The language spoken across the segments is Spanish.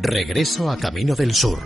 Regreso a Camino del Sur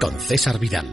con César Vidal.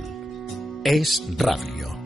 Es Radio.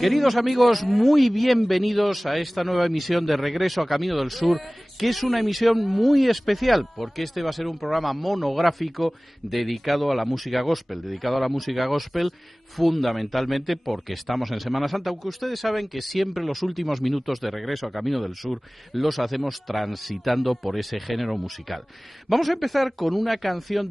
Queridos amigos, muy bienvenidos a esta nueva emisión de Regreso a Camino del Sur que es una emisión muy especial, porque este va a ser un programa monográfico dedicado a la música gospel, dedicado a la música gospel fundamentalmente porque estamos en Semana Santa, aunque ustedes saben que siempre los últimos minutos de regreso a Camino del Sur los hacemos transitando por ese género musical. Vamos a empezar con una canción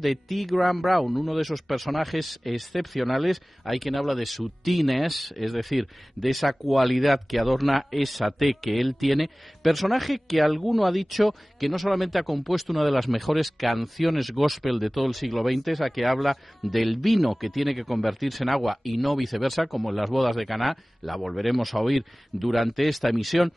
de T. Graham Brown, uno de esos personajes excepcionales, hay quien habla de su tines, es decir, de esa cualidad que adorna esa T que él tiene, personaje que alguno ha dicho que no solamente ha compuesto una de las mejores canciones gospel de todo el siglo XX, esa que habla del vino que tiene que convertirse en agua y no viceversa, como en las bodas de Caná, la volveremos a oír durante esta emisión,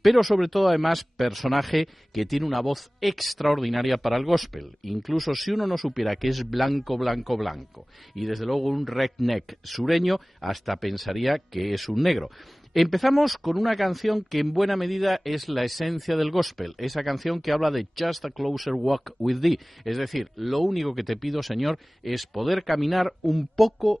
pero sobre todo además personaje que tiene una voz extraordinaria para el gospel, incluso si uno no supiera que es blanco, blanco, blanco, y desde luego un redneck sureño, hasta pensaría que es un negro. Empezamos con una canción que en buena medida es la esencia del gospel, esa canción que habla de Just a Closer Walk with Thee, es decir, lo único que te pido, Señor, es poder caminar un poco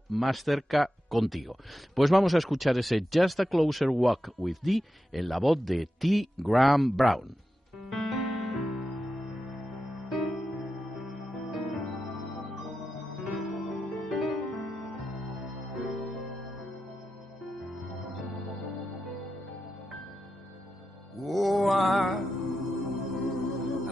más cerca contigo. Pues vamos a escuchar ese Just a Closer Walk with Thee en la voz de T. Graham Brown.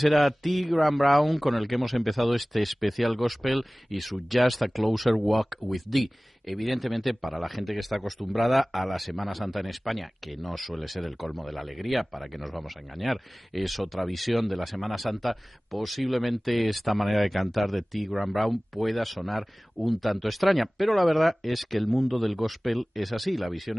Ese era T. Graham Brown con el que hemos empezado este especial gospel y su Just a Closer Walk with Thee evidentemente para la gente que está acostumbrada a la Semana Santa en España, que no suele ser el colmo de la alegría, para que nos vamos a engañar, es otra visión de la Semana Santa, posiblemente esta manera de cantar de T. Graham Brown pueda sonar un tanto extraña, pero la verdad es que el mundo del gospel es así, la visión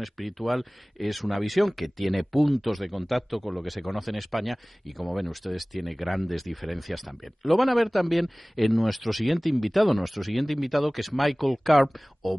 espiritual es una visión que tiene puntos de contacto con lo que se conoce en España y como ven ustedes tiene grandes diferencias también. Lo van a ver también en nuestro siguiente invitado, nuestro siguiente invitado que es Michael Carp o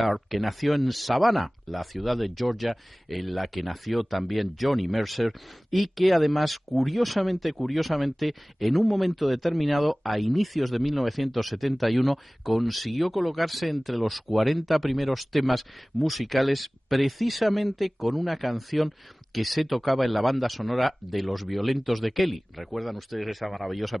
Que nació en Savannah, la ciudad de Georgia, en la que nació también Johnny Mercer, y que además, curiosamente, curiosamente, en un momento determinado, a inicios de 1971, consiguió colocarse entre los 40 primeros temas musicales precisamente con una canción que se tocaba en la banda sonora de Los Violentos de Kelly. ¿Recuerdan ustedes esa maravillosa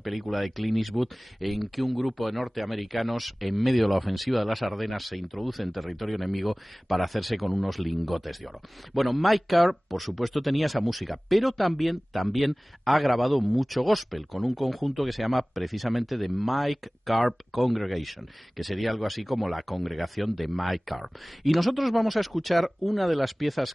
película de Clint Eastwood en que un grupo de norteamericanos en medio de la ofensiva de las Ardenas se introduce en territorio enemigo para hacerse con unos lingotes de oro? Bueno, Mike Carr, por supuesto, tenía esa música, pero también, también ha grabado mucho gospel con un conjunto que se llama precisamente The Mike Carp Congregation, que sería algo así como la congregación de Mike Carp. Y nosotros vamos a escuchar una de las piezas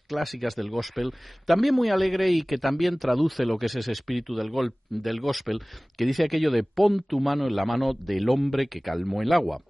clásicas del gospel también muy alegre y que también traduce lo que es ese espíritu del, del gospel, que dice aquello de pon tu mano en la mano del hombre que calmó el agua.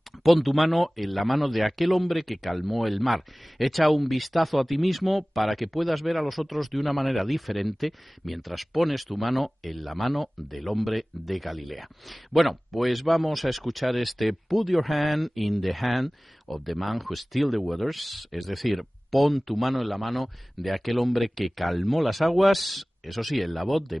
Pon tu mano en la mano de aquel hombre que calmó el mar. Echa un vistazo a ti mismo para que puedas ver a los otros de una manera diferente mientras pones tu mano en la mano del hombre de Galilea. Bueno, pues vamos a escuchar este Put your hand in the hand of the man who still the waters, es decir, pon tu mano en la mano de aquel hombre que calmó las aguas, eso sí, en la voz de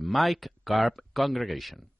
Mike Carp Congregation.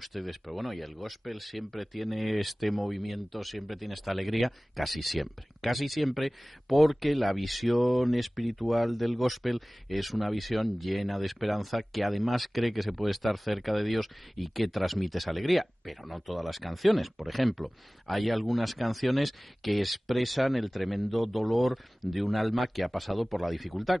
Ustedes, pero bueno, y el gospel siempre tiene este movimiento, siempre tiene esta alegría, casi siempre, casi siempre, porque la visión espiritual del gospel es una visión llena de esperanza que además cree que se puede estar cerca de Dios y que transmite esa alegría, pero no todas las canciones. Por ejemplo, hay algunas canciones que expresan el tremendo dolor de un alma que ha pasado por la dificultad,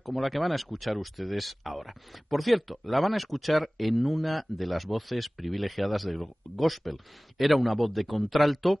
como la que van a escuchar ustedes ahora. Por cierto, la van a escuchar en una de las voces privilegiadas del gospel. Era una voz de contralto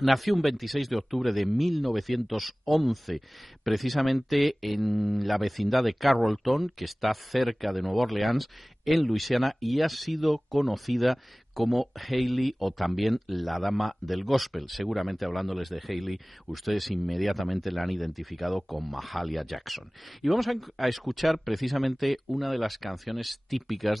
Nació un 26 de octubre de 1911, precisamente en la vecindad de Carrollton, que está cerca de Nueva Orleans, en Luisiana, y ha sido conocida como Haley o también la dama del gospel. Seguramente hablándoles de Haley, ustedes inmediatamente la han identificado con Mahalia Jackson. Y vamos a, a, escuchar precisamente una de las canciones típicas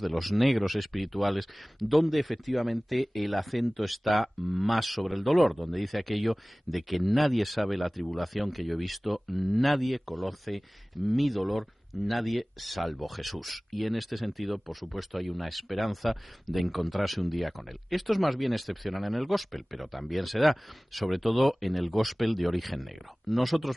de los negros espirituales, donde efectivamente el acento está más sobre el dolor, donde dice aquello de que nadie sabe la tribulación que yo he visto, nadie conoce mi dolor nadie salvo Jesús. Y en este sentido, por supuesto, hay una esperanza de encontrarse un día con Él. Esto es más bien excepcional en el gospel, pero también se da, sobre todo en el gospel de origen negro. Nosotros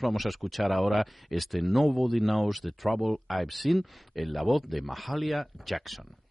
vamos a escuchar ahora este Nobody Knows the Trouble I've Seen en la voz de Mahalia Jackson.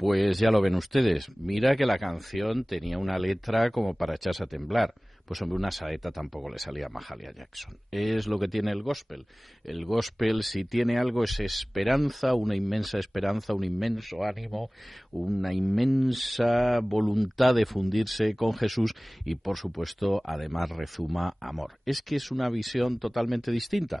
Pues ya lo ven ustedes. Mira que la canción tenía una letra como para echarse a temblar. Pues hombre, una saeta tampoco le salía a Mahalia Jackson. Es lo que tiene el gospel. El gospel, si tiene algo, es esperanza, una inmensa esperanza, un inmenso ánimo, una inmensa voluntad de fundirse con Jesús y, por supuesto, además rezuma amor. Es que es una visión totalmente distinta.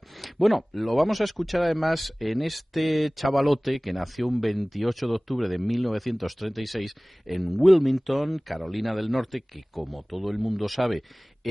Bueno, lo vamos a escuchar además en este chavalote que nació un 28 de octubre de 1936 en Wilmington, Carolina del Norte, que como todo el mundo sabe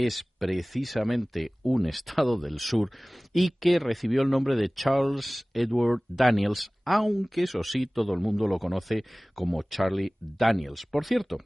es precisamente un estado del sur y que recibió el nombre de Charles Edward Daniels, aunque eso sí, todo el mundo lo conoce como Charlie Daniels. Por cierto,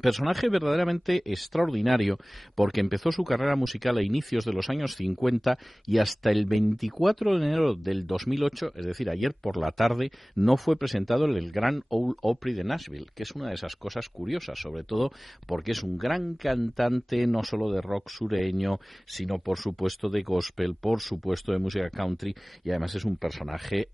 Personaje verdaderamente extraordinario porque empezó su carrera musical a inicios de los años 50 y hasta el 24 de enero del 2008, es decir, ayer por la tarde, no fue presentado en el Gran Ole Opry de Nashville, que es una de esas cosas curiosas, sobre todo porque es un gran cantante no solo de rock sureño, sino por supuesto de gospel, por supuesto de música country y además es un personaje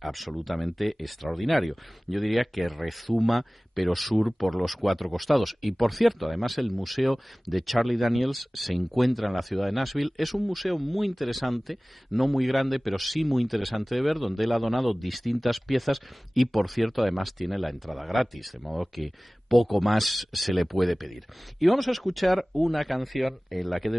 absolutamente extraordinario. Yo diría que rezuma pero sur por los cuatro costados. Y por cierto, además el museo de Charlie Daniels se encuentra en la ciudad de Nashville. Es un museo muy interesante, no muy grande, pero sí muy interesante de ver, donde él ha donado distintas piezas y por cierto, además tiene la entrada gratis, de modo que poco más se le puede pedir. Y vamos a escuchar una canción en la que de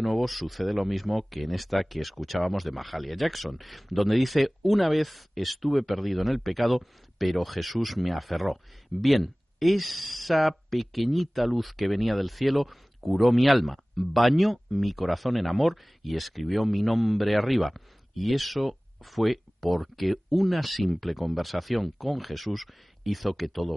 nuevo sucede lo mismo que en esta que escuchábamos de Mahalia Jackson, donde dice, una vez estuve perdido en el pecado, pero Jesús me aferró. Bien, esa pequeñita luz que venía del cielo curó mi alma, bañó mi corazón en amor y escribió mi nombre arriba. Y eso fue porque una simple conversación con Jesús hizo que todo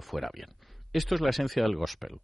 fuera bien. Esto es la esencia del gospel.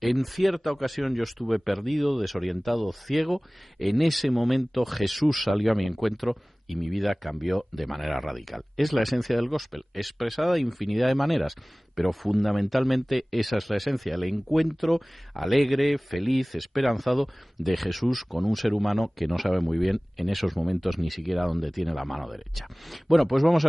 En cierta ocasión yo estuve perdido, desorientado, ciego. En ese momento Jesús salió a mi encuentro y mi vida cambió de manera radical. Es la esencia del gospel, expresada de infinidad de maneras, pero fundamentalmente esa es la esencia, el encuentro alegre, feliz, esperanzado de Jesús con un ser humano que no sabe muy bien en esos momentos ni siquiera dónde tiene la mano derecha. Bueno, pues vamos a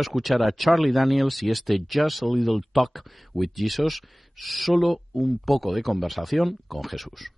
escuchar a Charlie Daniels y este Just a Little Talk with Jesus, solo un poco de conversación con Jesús.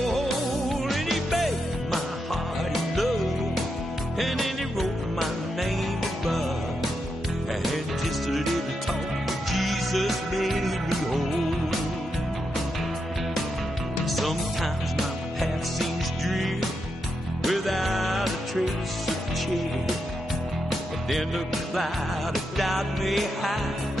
Then the cloud of doubt may hide,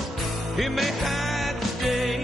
it may hide today,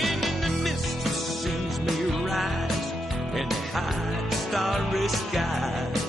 and in the mist of sins may rise, and hide the starry skies.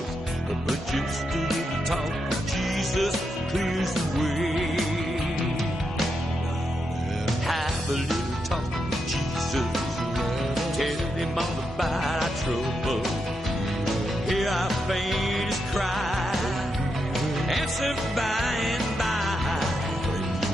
But just a little talk with Jesus clears the way. Have a little talk with Jesus. Tell him all about our trouble. Hear our faintest cry. By and by.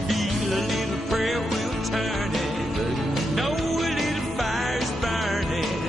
Feel a little prayer will turn it. Know a little fire's burning.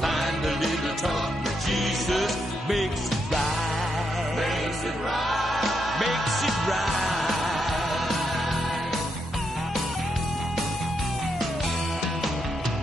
Find a little talk Jesus. Makes it right. Makes it right. Makes it right.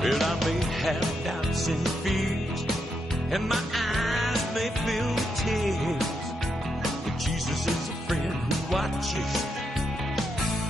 Well, I may have doubts and fears, and my watches.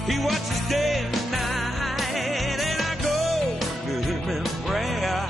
He watches day and night, and I go to him in prayer,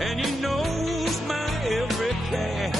and he knows my every care.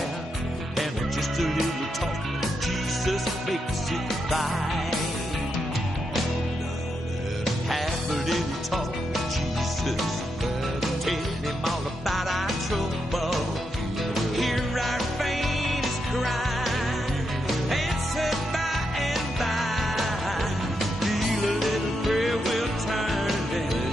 And just a little talk Jesus makes it right. Have a little talk Jesus. Tell him all about our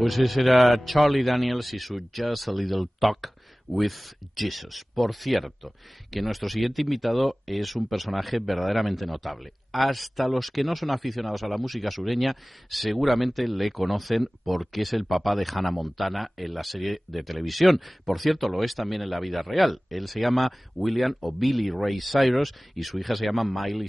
Pues ese era Charlie Daniels y su Just a Little Talk with Jesus. Por cierto, que nuestro siguiente invitado es un personaje verdaderamente notable. Hasta los que no son aficionados a la música sureña seguramente le conocen porque es el papá de Hannah Montana en la serie de televisión. Por cierto, lo es también en la vida real. Él se llama William o Billy Ray Cyrus y su hija se llama Miley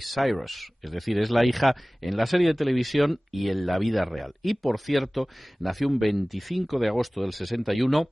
Cyrus. Es decir, es la hija en la serie de televisión y en la vida real. Y por cierto, nació un 25 de agosto del 61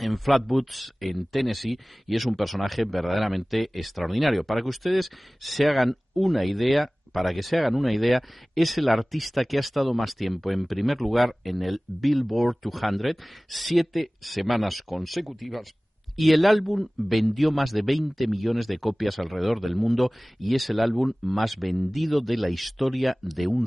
en Flatwoods, en Tennessee, y es un personaje verdaderamente extraordinario. Para que ustedes se hagan una idea, para que se hagan una idea, es el artista que ha estado más tiempo en primer lugar en el Billboard 200, siete semanas consecutivas. Y el álbum vendió más de 20 millones de copias alrededor del mundo y es el álbum más vendido de la historia de un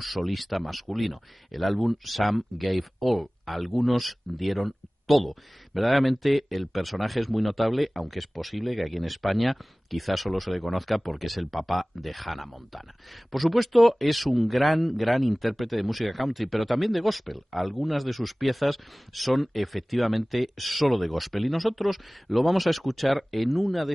solista masculino. El álbum Sam Gave All. Algunos dieron todo. Verdaderamente el personaje es muy notable, aunque es posible que aquí en España quizás solo se le conozca porque es el papá de Hannah Montana. Por supuesto, es un gran, gran intérprete de música country, pero también de gospel. Algunas de sus piezas son efectivamente solo de gospel y nosotros lo vamos a escuchar en una de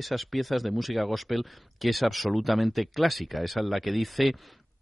esas piezas de música gospel que es absolutamente clásica. Esa es la que dice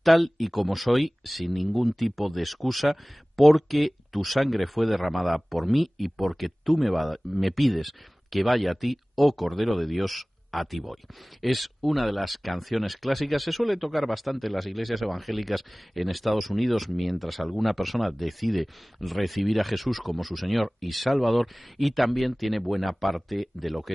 tal y como soy, sin ningún tipo de excusa, porque tu sangre fue derramada por mí y porque tú me, pides que vaya a ti, oh Cordero de Dios, a ti voy. Es una de las canciones clásicas, se suele tocar bastante en las iglesias evangélicas en Estados Unidos mientras alguna persona decide recibir a Jesús como su Señor y Salvador y también tiene buena parte de lo que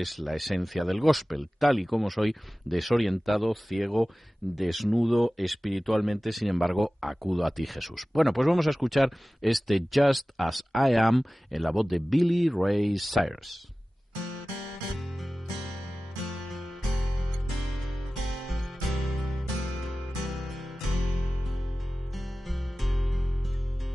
es la esencia del gospel, tal y como soy, desorientado, ciego, desnudo espiritualmente, sin embargo, acudo a ti Jesús. Bueno, pues vamos a escuchar este Just as I Am en la voz de Billy Ray Cyrus.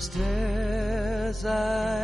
Just as I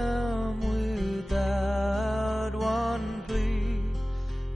am without one plea,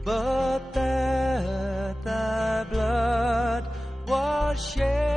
but that thy blood was shed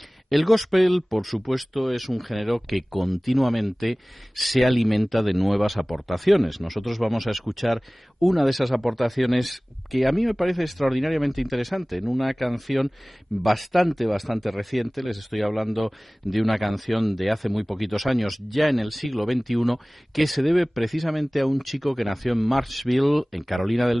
El gospel, por supuesto, es un género que continuamente se alimenta de nuevas aportaciones. Nosotros vamos a escuchar una de esas aportaciones que a mí me parece extraordinariamente interesante en una canción bastante, bastante reciente. Les estoy hablando de una canción de hace muy poquitos años, ya en el siglo XXI, que se debe precisamente a un chico que nació en Marshville, en Carolina del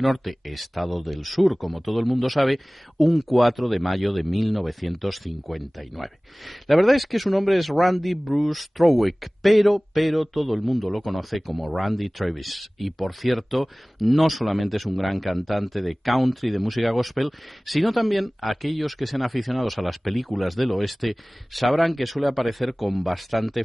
Norte, estado del sur, como todo el mundo sabe, un 4 de mayo de 1959. La verdad es que su nombre es Randy Bruce Trowick, pero, pero todo el mundo lo conoce como Randy Travis. Y por cierto, no solamente es un gran cantante de country, de música gospel, sino también aquellos que sean aficionados a las películas del oeste sabrán que suele aparecer con bastante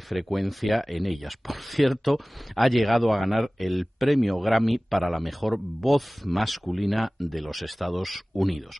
frecuencia en ellas. Por cierto, ha llegado a ganar el premio Grammy para la mejor voz masculina de los Estados Unidos.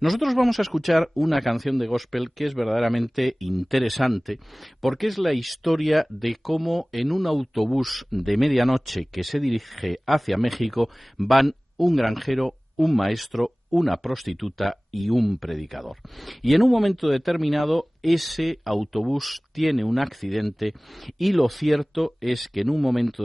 Nosotros vamos a escuchar una canción de gospel que es verdaderamente interesante porque es la historia de cómo en un autobús de medianoche que se dirige hacia México van un granjero, un maestro, una prostituta y un predicador. Y en un momento determinado ese autobús tiene un accidente y lo cierto es que en un momento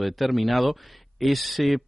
determinado ese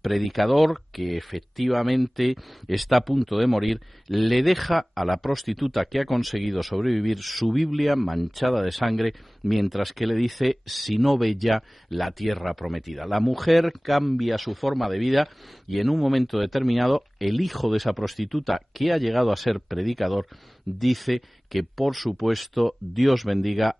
predicador que efectivamente está a punto de morir le deja a la prostituta que ha conseguido sobrevivir su Biblia manchada de sangre mientras que le dice si no ve ya la tierra prometida. La mujer cambia su forma de vida y en un momento determinado el hijo de esa prostituta que ha llegado a ser predicador dice que por supuesto Dios bendiga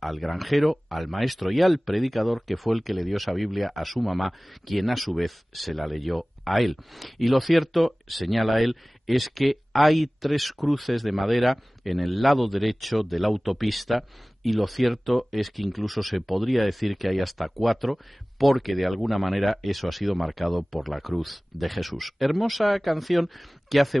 al granjero, al maestro y al predicador que fue el que le dio esa Biblia a su mamá, quien a su vez se la leyó a él. Y lo cierto, señala él, es que hay tres cruces de madera en el lado derecho de la autopista y lo cierto es que incluso se podría decir que hay hasta cuatro porque de alguna manera eso ha sido marcado por la cruz de Jesús. Hermosa canción que hace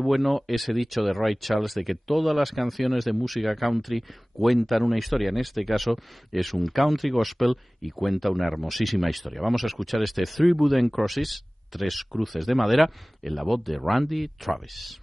bueno ese dicho de Ray Charles de que todas las canciones de música country cuentan una historia. En este caso es un country gospel y cuenta una hermosísima historia. Vamos a escuchar este Three Wooden Crosses, tres cruces de madera, en la voz de Randy Travis.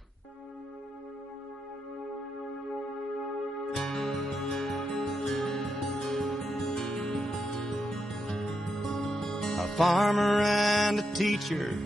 a farmer and a teacher,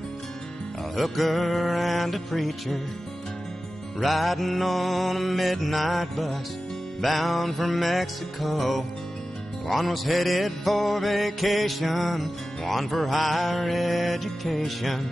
a hooker and a preacher, riding on a midnight bus bound for Mexico. One was headed for vacation, one for higher education,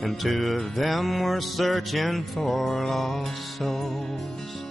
and two of them were searching for lost souls.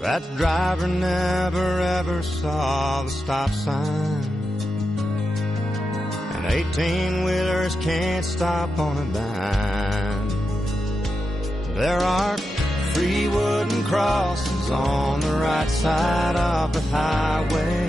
That driver never ever saw the stop sign. And 18 wheelers can't stop on a dime. There are three wooden crosses on the right side of the highway.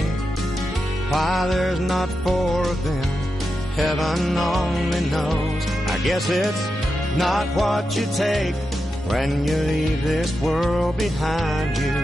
Why there's not four of them, heaven only knows. I guess it's not what you take when you leave this world behind you.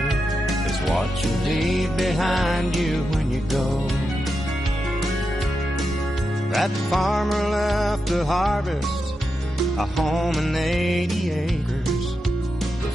It's what you leave behind you when you go. That farmer left a harvest, a home and 80 acres.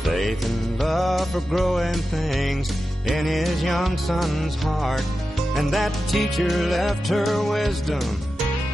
Faith and love for growing things in his young son's heart. And that teacher left her wisdom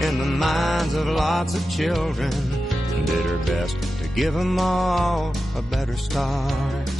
in the minds of lots of children and did her best to give them all a better start.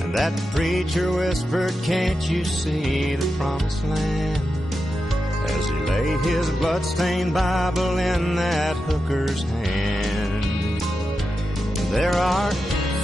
And that preacher whispered, can't you see the promised land? as he laid his bloodstained Bible in that hooker's hand. There are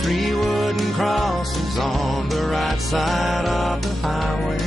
three wooden crosses on the right side of the highway.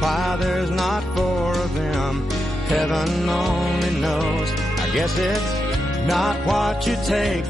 Why there's not four of them. Heaven only knows. I guess it's not what you take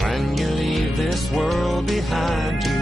when you leave this world behind you.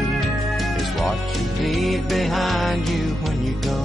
It's what you leave behind you when you go.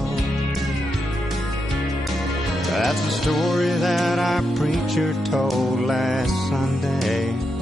That's the story that our preacher told last Sunday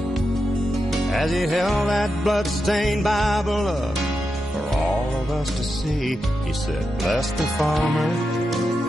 as he held that blood-stained Bible up for all of us to see. He said, Bless the farmer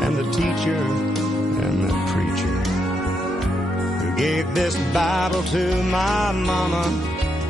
and the teacher and the preacher who gave this Bible to my mama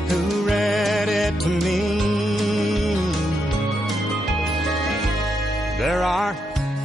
who read it to me. There are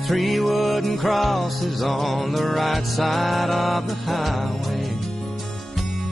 three wooden crosses on the right side of the highway.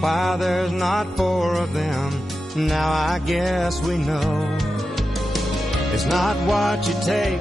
Why there's not four of them, now I guess we know. It's not what you take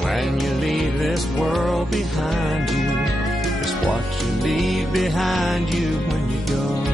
when you leave this world behind you. It's what you leave behind you when you go.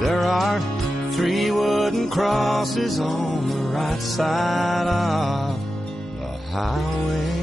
There are three wooden crosses on the right side of the highway.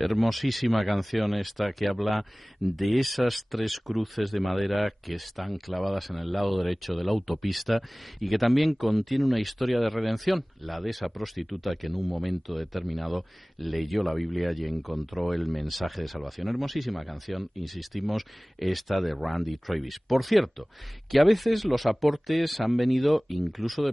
Hermosísima canción esta que habla de esas tres cruces de madera que están clavadas en el lado derecho de la autopista y que también contiene una historia de redención, la de esa prostituta que en un momento determinado leyó la Biblia y encontró el mensaje de salvación. Hermosísima canción, insistimos, esta de Randy Travis. Por cierto, que a veces los aportes han venido incluso de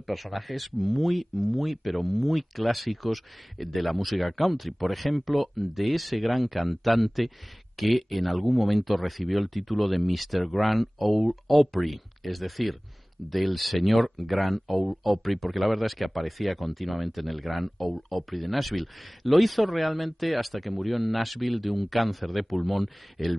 personajes muy, muy, pero muy clásicos de la música country. Por ejemplo, de ese gran cantante que en algún momento recibió el título de Mr. Grand Ole Opry, es decir, del señor Grand Ole Opry, porque la verdad es que aparecía continuamente en el Grand Ole Opry de Nashville. Lo hizo realmente hasta que murió en Nashville de un cáncer de pulmón el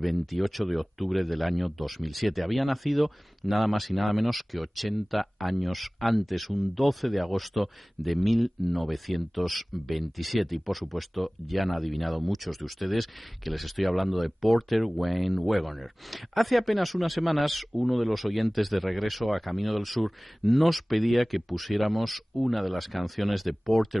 28 de octubre del año 2007. Había nacido nada más y nada menos que 80 años antes, un 12 de agosto de 1927. Y por supuesto, ya han adivinado muchos de ustedes que les estoy hablando de Porter Wayne Wagoner. Hace apenas unas semanas, uno de los oyentes de regreso a Camino del Sur nos pedía que pusiéramos una de las canciones de Porter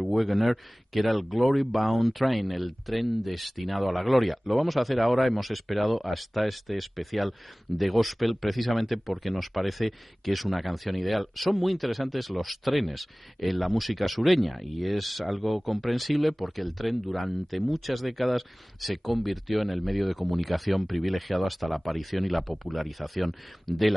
Wagoner, que era el Glory Bound Train, el tren destinado a la gloria. Lo vamos a hacer ahora, hemos esperado hasta este especial de gospel, precisamente porque nos parece que es una canción ideal. Son muy interesantes los trenes en la música sureña y es algo comprensible porque el tren durante muchas décadas se convirtió en el medio de comunicación privilegiado hasta la aparición y la popularización del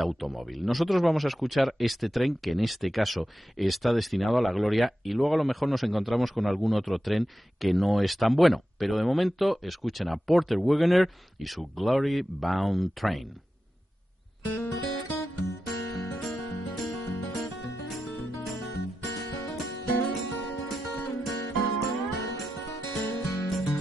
automóvil. Nosotros vamos a escuchar este tren que en este caso está destinado a la gloria y luego a lo mejor nos encontramos con algún otro tren que no es tan bueno. Pero de momento escuchen a Porter Wagoner y su Glory Bound Train.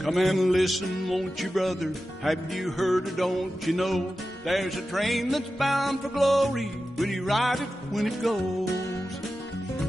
Come and listen, won't you, brother? Have you heard or don't you know? There's a train that's bound for glory. Will you ride it when it goes?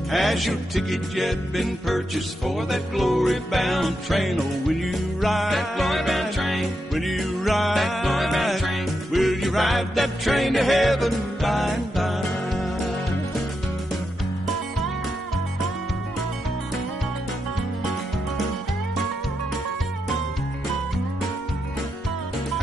Has your ticket yet been purchased for that glory bound train? Oh, will you ride that glory bound train? Will you ride that glory bound train? Will you ride that train to heaven by and by?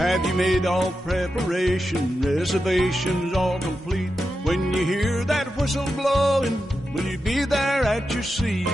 Have you made all preparation, reservations all complete? When you hear that whistle blowing, will you be there at your seat?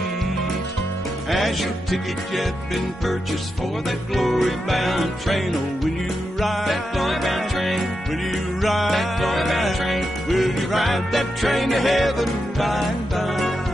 Has your ticket yet been purchased for that glory bound train? Or will you ride that glory bound train? Will you ride that glory bound train? Will you ride that train to heaven by and by?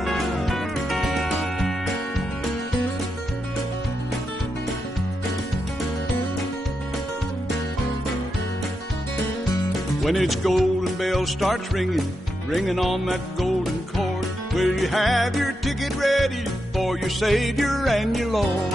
When its golden bell starts ringing, ringing on that golden cord, will you have your ticket ready for your Savior and your Lord?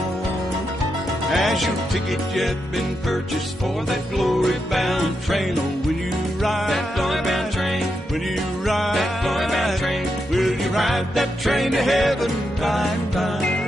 Has your ticket yet been purchased for that glory bound train? Or will you ride that glory bound train? Will you ride that glory bound train? Will you ride that train to heaven by and by?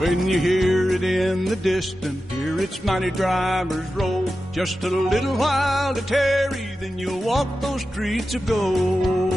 When you hear it in the distance, hear its mighty drivers roll. Just a little while to tarry, then you'll walk those streets of gold.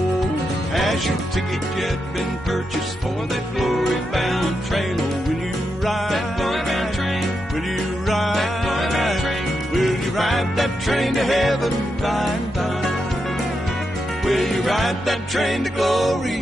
Has your ticket yet been purchased for that glory bound train? Oh, will you ride? That glory bound train. Will you ride? That glory bound train. Will you ride that train to heaven by and by? Will you ride that train to glory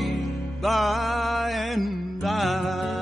by and by?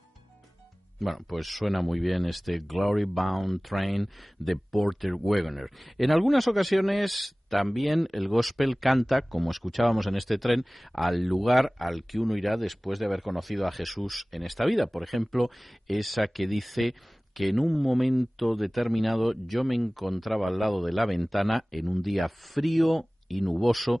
Bueno, pues suena muy bien este Glory Bound Train de Porter Wagoner. En algunas ocasiones también el gospel canta, como escuchábamos en este tren, al lugar al que uno irá después de haber conocido a Jesús en esta vida. Por ejemplo, esa que dice que en un momento determinado yo me encontraba al lado de la ventana en un día frío y nuboso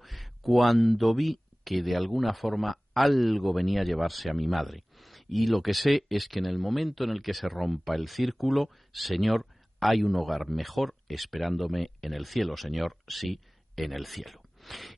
cuando vi que de alguna forma algo venía a llevarse a mi madre. Y lo que sé es que en el momento en el que se rompa el círculo, Señor, hay un hogar mejor esperándome en el cielo, Señor, sí, en el cielo.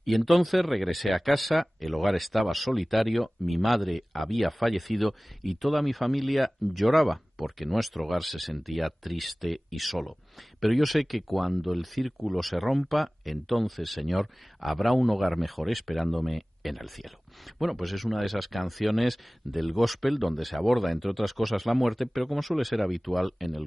Y entonces regresé a casa, el hogar estaba solitario, mi madre había fallecido y toda mi familia lloraba porque nuestro hogar se sentía triste y solo. Pero yo sé que cuando el círculo se rompa, entonces, Señor, habrá un hogar mejor esperándome en el cielo. Bueno, pues es una de esas canciones del gospel donde se aborda, entre otras cosas, la muerte, pero como suele ser habitual en el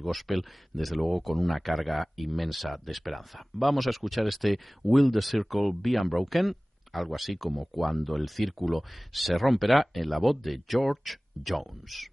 gospel, desde luego con una carga inmensa de esperanza. Vamos a escuchar este Will the Circle Be Unbroken, algo así como cuando el círculo se romperá, en la voz de George Jones.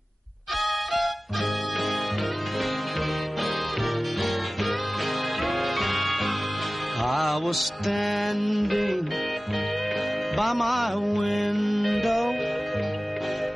By my window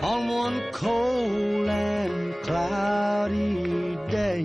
on one cold and cloudy day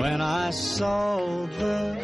when I saw the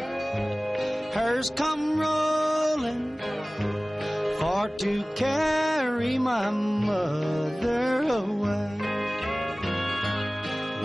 hearse come rolling for to carry my mother away.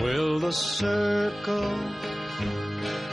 Will the circle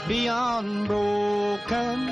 be unbroken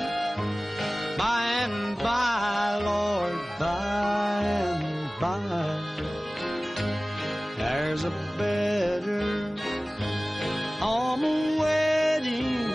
by and by, Lord, by and by. There's a better home waiting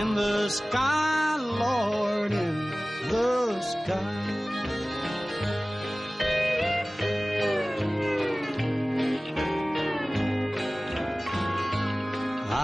in the sky, Lord, in the sky.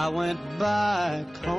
I went back home.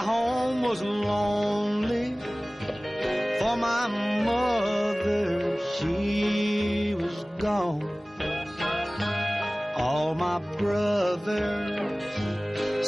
My home was lonely for my mother, she was gone. All my brothers,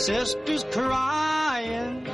sisters crying,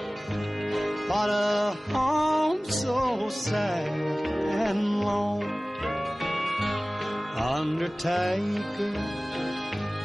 what a home so sad and lone. Undertaker,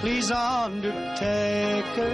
please undertaker,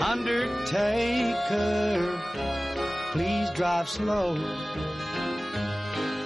undertaker, please drive slow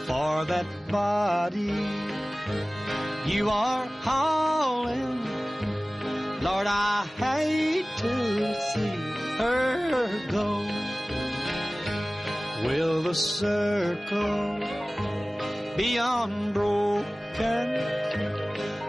for that body you are hauling. Lord, I hate to see her go. Will the circle be unbroken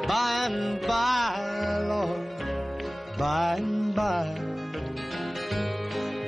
by and by, Lord, by and by?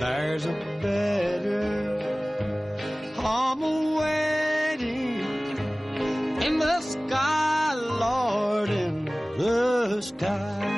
There's a better sky.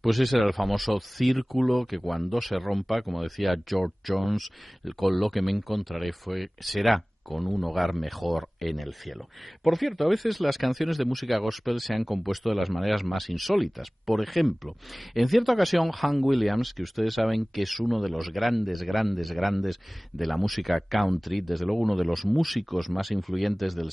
Pues ese era el famoso círculo que cuando se rompa, como decía George Jones, con lo que me encontraré fue será con un hogar mejor en el cielo. Por cierto, a veces las canciones de música gospel se han compuesto de las maneras más insólitas. Por ejemplo, en cierta ocasión, Hank Williams, que ustedes saben que es uno de los grandes, grandes, grandes de la música country, desde luego uno de los músicos más influyentes del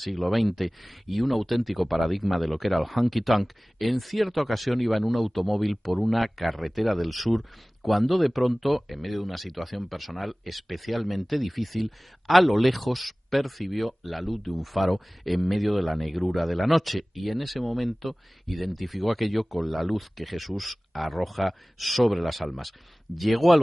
siglo XX y un auténtico paradigma de lo que era el honky tonk, en cierta ocasión iba en un automóvil por una carretera del sur cuando de pronto, en medio de una situación personal especialmente difícil, a lo lejos percibió la luz de un faro en medio de la negrura de la noche y en ese momento identificó aquello con la luz que Jesús arroja sobre las almas. Llegó al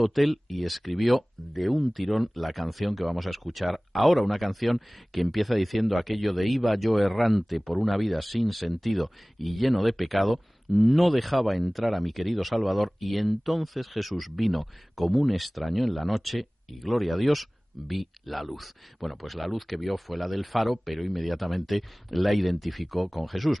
hotel y escribió de un tirón la canción que vamos a escuchar ahora, una canción que empieza diciendo aquello de iba yo errante por una vida sin sentido y lleno de pecado, no dejaba entrar a mi querido Salvador y entonces Jesús vino como un extraño en la noche y gloria a Dios vi la luz. Bueno, pues la luz que vio fue la del faro, pero inmediatamente la identificó con Jesús.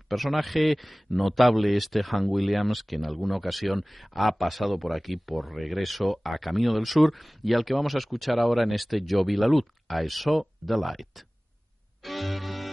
Personaje notable este Han Williams, que en alguna ocasión ha pasado por aquí por regreso a Camino del Sur y al que vamos a escuchar ahora en este Yo vi la luz, I saw the light.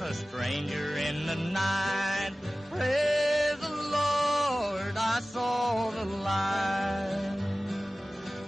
A stranger in the night. Praise the Lord, I saw the light.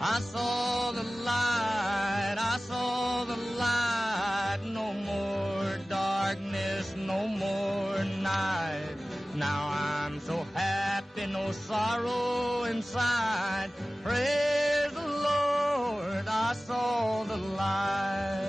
I saw the light, I saw the light. No more darkness, no more night. Now I'm so happy, no sorrow inside. Praise the Lord, I saw the light.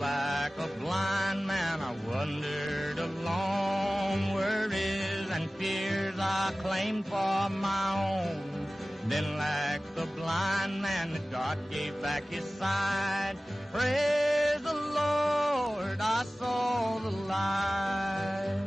Like a blind man, I wandered along. Worries and fears I claimed for my own. Then, like the blind man, that God gave back his sight. Praise the Lord, I saw the light.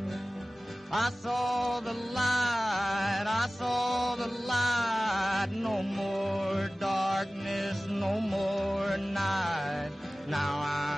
I saw the light, I saw the light. No more darkness, no more night. Now happy,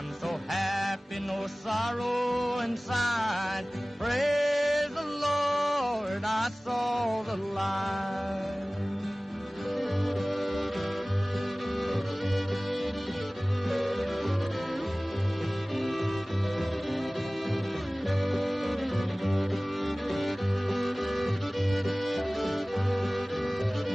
sorrow inside. Praise the Lord, I saw the light.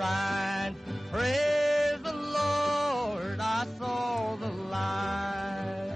Praise the Lord, I saw the light.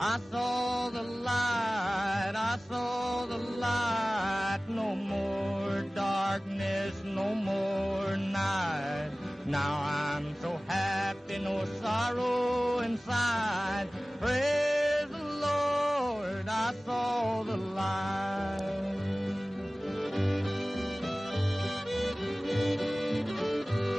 I saw the light, I saw the light. No more darkness, no more night. Now I'm so happy, no sorrow inside. Praise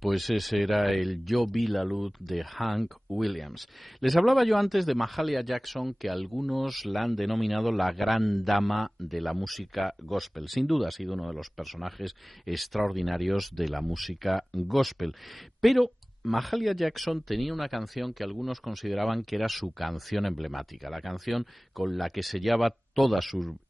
Pues ese era el Yo vi la luz de Hank Williams. Les hablaba yo antes de Mahalia Jackson, que algunos la han denominado la gran dama de la música gospel. Sin duda ha sido uno de los personajes extraordinarios de la música gospel. Pero Mahalia Jackson tenía una canción que algunos consideraban que era su canción emblemática, la canción con la que sellaba todas sus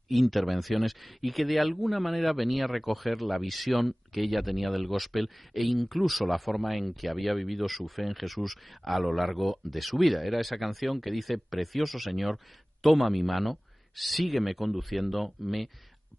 intervenciones y que de alguna manera venía a recoger la visión que ella tenía del gospel e incluso la forma en que había vivido su fe en Jesús a lo largo de su vida. Era esa canción que dice, Precioso Señor, toma mi mano, sígueme conduciéndome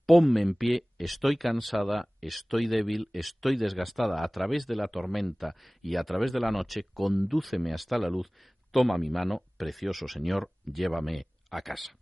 Ponme en pie, estoy cansada, estoy débil, estoy desgastada. A través de la tormenta y a través de la noche, condúceme hasta la luz. Toma mi mano, precioso Señor, llévame a casa.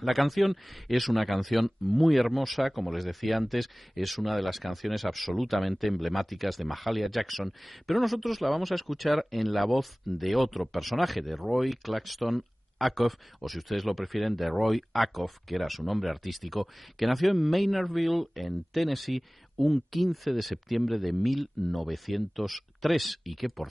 La canción es una canción muy hermosa, como les decía antes, es una de las canciones absolutamente emblemáticas de Mahalia Jackson, pero nosotros la vamos a escuchar en la voz de otro personaje, de Roy Claxton Acuff, o si ustedes lo prefieren, de Roy Acuff, que era su nombre artístico, que nació en Maynardville, en Tennessee, un 15 de septiembre de 1903 y que, por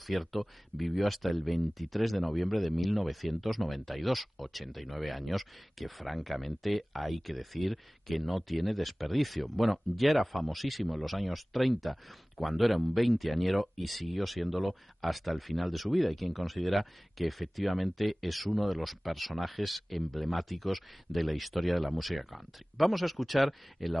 cierto, vivió hasta el 23 de noviembre de 1992, 89 años que francamente hay que decir que no tiene desperdicio. Bueno, ya era famosísimo en los años 30 cuando era un veinteañero y siguió siéndolo hasta el final de su vida. Y quien considera que efectivamente es uno de los personajes emblemáticos de la historia de la música country. Vamos a escuchar en la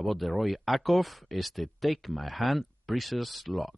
voz de Roy Acuff este Take My Hand, Precious Lord.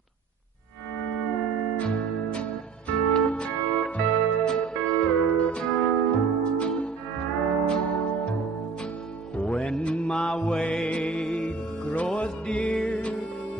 When my way grows dear,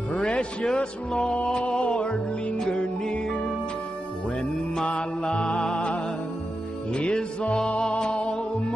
precious Lord, linger near. When my life is almost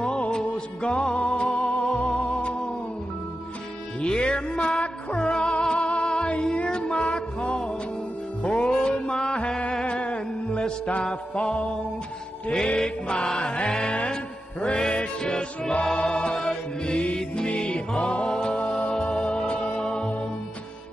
gone, I fall. Take my hand, precious Lord, lead me home.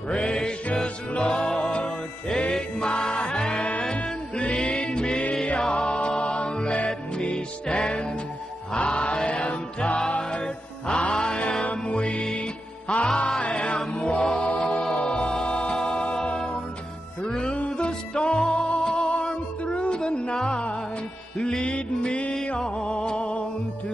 Precious Lord, take my hand, lead me on, let me stand. I am tired, I am weak, I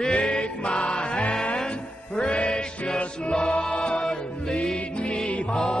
Take my hand, precious Lord, lead me home.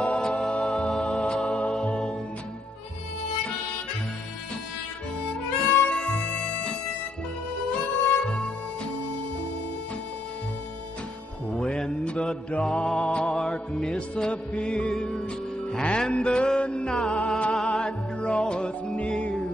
When the darkness appears and the night draweth near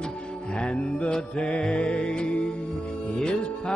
and the day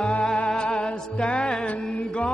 past and gone,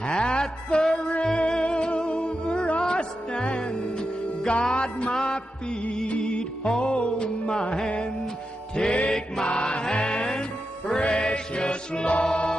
at the river I stand, guide my feet, hold my hand, take my hand, precious Lord,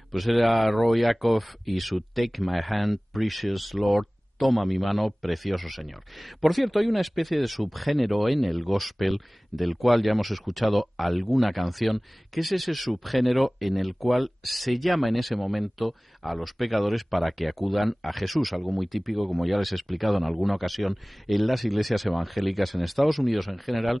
Pues era Roy Acuff y su Take My Hand, Precious Lord, Toma mi mano, precioso Señor. Por cierto, hay una especie de subgénero en el gospel del cual ya hemos escuchado alguna canción, que es ese subgénero en el cual se llama en ese momento a los pecadores para que acudan a Jesús, algo muy típico, como ya les he explicado en alguna ocasión, en las iglesias evangélicas en Estados Unidos en general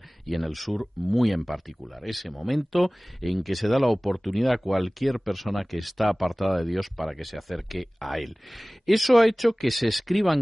y en el sur muy en particular. Ese momento en que se da la oportunidad a cualquier persona que está apartada de Dios para que se acerque a Él. Eso ha hecho que se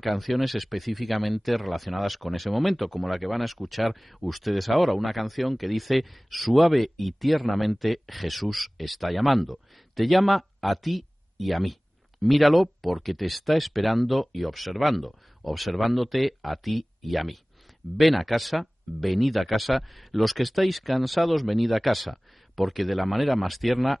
canciones específicamente relacionadas con ese momento, como la que van a escuchar ustedes ahora, una canción que dice Suave y tiernamente Jesús está llamando. Te llama a ti y a mí. Míralo porque te está esperando y observando, observándote a ti y a mí. Ven a casa, venid a casa, los que estáis cansados, venid a casa, porque de la manera más tierna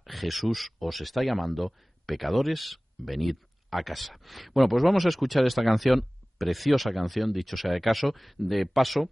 Jesús os está llamando, pecadores, venid a casa. Bueno, pues vamos a escuchar esta canción, preciosa canción, dicho sea de caso, de paso,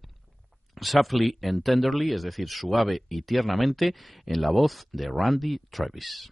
softly and tenderly, es decir, suave y tiernamente, en la voz de Randy Travis.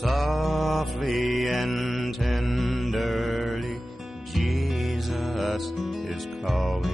Softly and tenderly, Jesus is calling,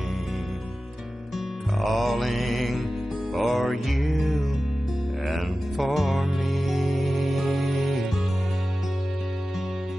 calling for you and for me.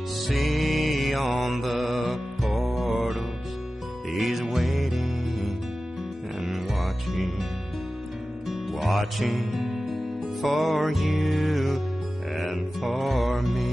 See on the portals, he's waiting and watching, watching for you and for me.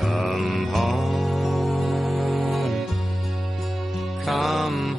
Come home, come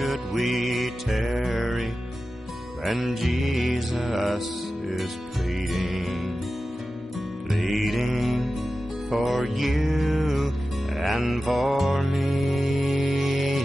should we tarry when Jesus is pleading, pleading for you and for me?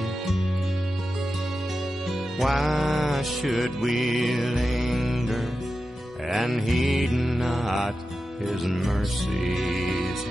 Why should we linger and heed not his mercies,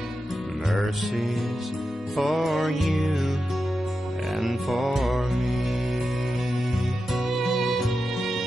mercies for you and for me?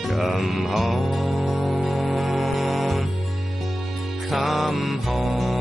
Come home, come home,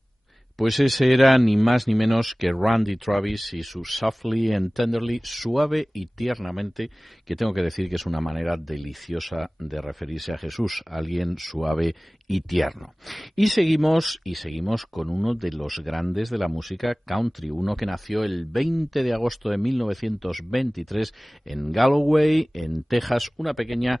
Pues ese era ni más ni menos que Randy Travis y su Softly and Tenderly, suave y tiernamente, que tengo que decir que es una manera deliciosa de referirse a Jesús, alguien suave y tierno. Y seguimos, y seguimos con uno de los grandes de la música country, uno que nació el 20 de agosto de 1923 en Galloway, en Texas, una pequeña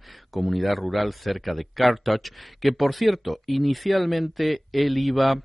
comunidad rural cerca de Carthage, que por cierto, inicialmente él iba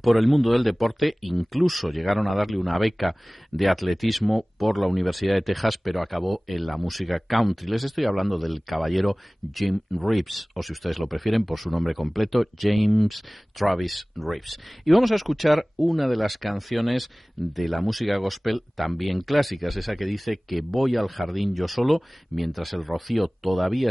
por el mundo del deporte, incluso llegaron a darle una beca de atletismo por la Universidad de Texas, pero acabó en la música country. Les estoy hablando del caballero Jim Reeves, o si ustedes lo prefieren por su nombre completo, James Travis Reeves. Y vamos a escuchar una de las canciones de la música gospel también clásicas, esa que dice que voy al jardín yo solo, mientras el rocío todavía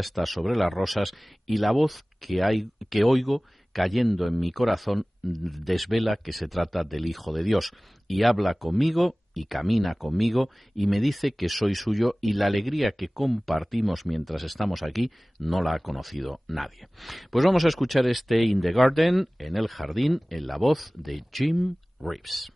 está sobre las rosas y la voz que, hay, que oigo cayendo en mi corazón desvela que se trata del Hijo de Dios y habla conmigo y camina conmigo y me dice que soy suyo y la alegría que compartimos mientras estamos aquí no la ha conocido nadie. Pues vamos a escuchar este In the Garden, en el jardín, en la voz de Jim Reeves.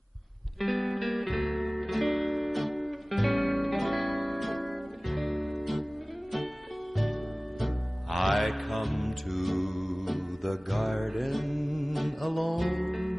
The garden alone.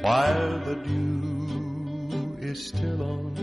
While the dew is still on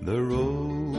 the roses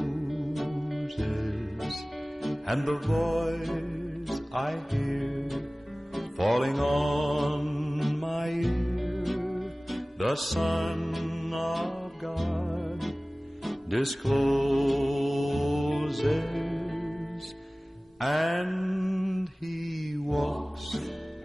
and the voice I hear falling on my ear the Son of God discloses and walks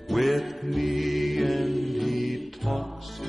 with me and he talks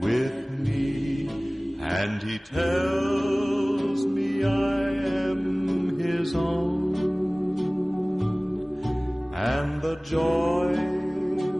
with me and he tells me I am his own. And the joy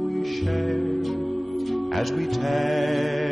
we share as we tarry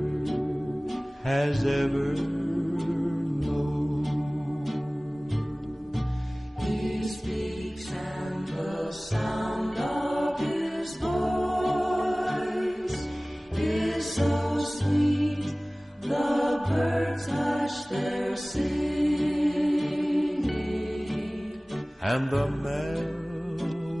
and the melody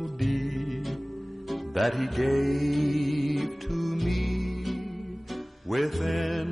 that he gave to me within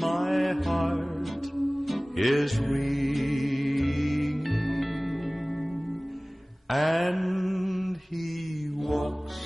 my heart is ringing and he walks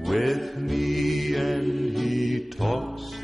with me and he talks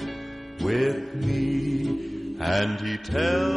with me and he tells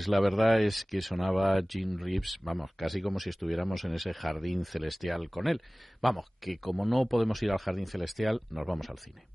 pues la verdad es que sonaba Jim Reeves, vamos, casi como si estuviéramos en ese jardín celestial con él. Vamos, que como no podemos ir al jardín celestial, nos vamos al cine.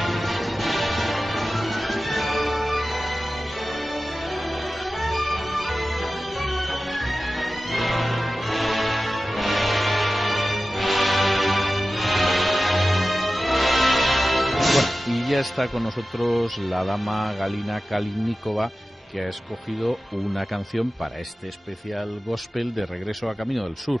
Está con nosotros la dama Galina Kalinnikova, que ha escogido una canción para este especial gospel de Regreso a Camino del Sur.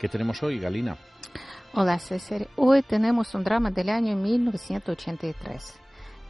¿Qué tenemos hoy, Galina? Hola César, hoy tenemos un drama del año 1983.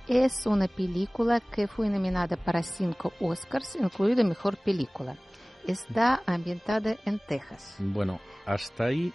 Es una película que fue nominada para cinco Oscars, incluida Mejor Película. Está ambientada en Texas. Bueno, hasta ahí,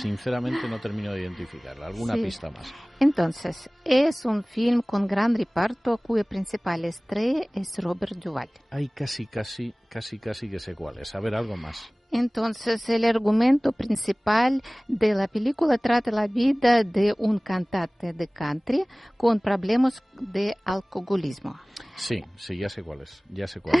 sinceramente, no termino de identificarla. ¿Alguna Sí. pista más? Entonces, es un film con gran reparto cuya principal estrella es Robert Duvall. Hay casi, casi, casi, casi que sé cuál es. A ver, algo más. Entonces, el argumento principal de la película trata la vida de un cantante de country con problemas de alcoholismo. Sí, sí, ya sé cuál es. Ya sé cuál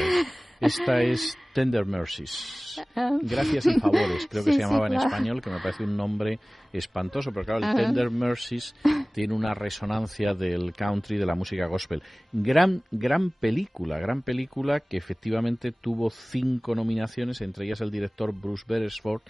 es. Esta es Tender Mercies. Gracias y favores, creo que Sí, se llamaba sí, en claro. español, que me parece un nombre espantoso, pero claro, el Ajá. Tender Mercies tiene una resonancia del country, de la música gospel. Gran, gran película, gran película que efectivamente tuvo cinco nominaciones, entre ellas el director Bruce Beresford,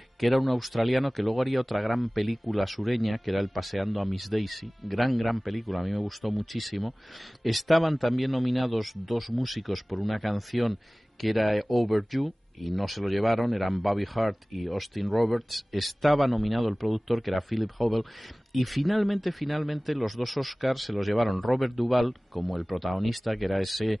que era un australiano que luego haría otra gran película sureña, que era El Paseando a Miss Daisy. Gran, gran película, a mí me gustó muchísimo. Estaban también nominados dos músicos por una canción que era Over You, y no se lo llevaron, eran Bobby Hart y Austin Roberts. Estaba nominado el productor, que era Philip Hobel. Y finalmente, finalmente, los dos Oscars se los llevaron Robert Duvall como el protagonista, que era ese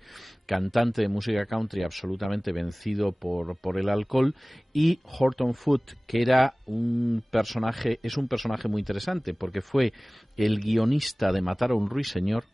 cantante de música country absolutamente vencido por, por el alcohol, y Horton Foote, que era un personaje, es un personaje muy interesante, porque fue el guionista de Matar a un ruiseñor,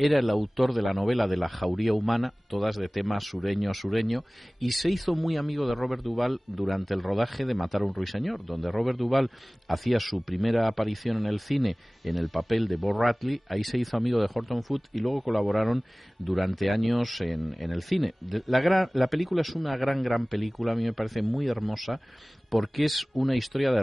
era el autor de la novela de la jauría humana, todas de tema sureño sureño, y se hizo muy amigo de Robert Duvall durante el rodaje de Matar a un ruiseñor, donde Robert Duvall hacía su primera aparición en el cine en el papel de Bo Ratley, ahí se hizo amigo de Horton Foote y luego colaboraron durante años en, el cine. La, gran- la película es una gran, gran película, a mí me parece muy hermosa, porque es una historia de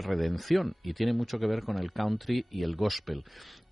redención y tiene mucho que ver con el country y el gospel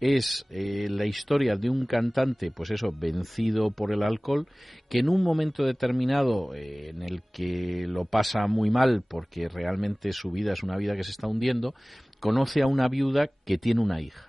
es eh, la historia de un cantante, pues eso, vencido por el alcohol, que en un momento determinado eh, en el que lo pasa muy mal porque realmente su vida es una vida que se está hundiendo, conoce a una viuda que tiene una hija.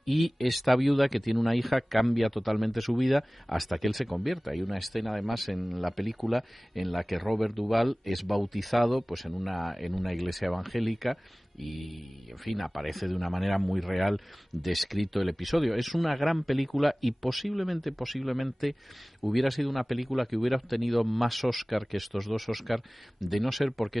Y esta viuda que tiene una hija cambia totalmente su vida hasta que él se convierte. Hay una escena además en la película en la que Robert Duvall es bautizado pues en una, en una iglesia evangélica y en fin aparece de una manera muy real descrito el episodio. Es una gran película y posiblemente, posiblemente hubiera sido una película que hubiera obtenido más Oscar que estos dos Oscar de no ser porque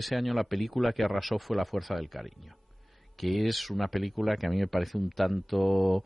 ese año la película que arrasó fue La Fuerza del Cariño que es una película que a mí me parece un tanto,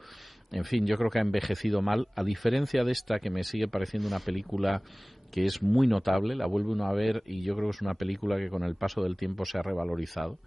en fin, yo creo que ha envejecido mal, a diferencia de esta que me sigue pareciendo una película que es muy notable, la vuelve uno a ver y yo creo que es una película que con el paso del tiempo se ha revalorizado.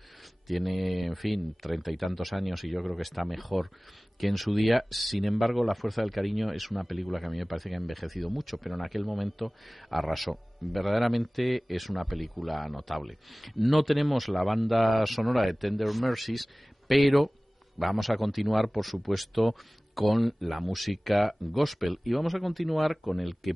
Tiene, en fin, treinta y tantos años y yo creo que está mejor que en su día. Sin embargo, La Fuerza del Cariño es una película que a mí me parece que ha envejecido mucho, pero en aquel momento arrasó. Verdaderamente es una película notable. No tenemos la banda sonora de Tender Mercies, pero vamos a continuar, por supuesto, con la música gospel y vamos a continuar con el que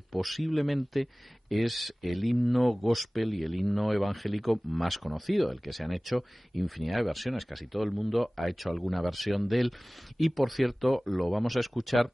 posiblemente es el himno gospel y el himno evangélico más conocido, el que se han hecho infinidad de versiones, casi todo el mundo ha hecho alguna versión de él. Y por cierto lo vamos a escuchar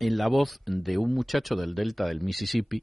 en la voz de un muchacho del delta del Mississippi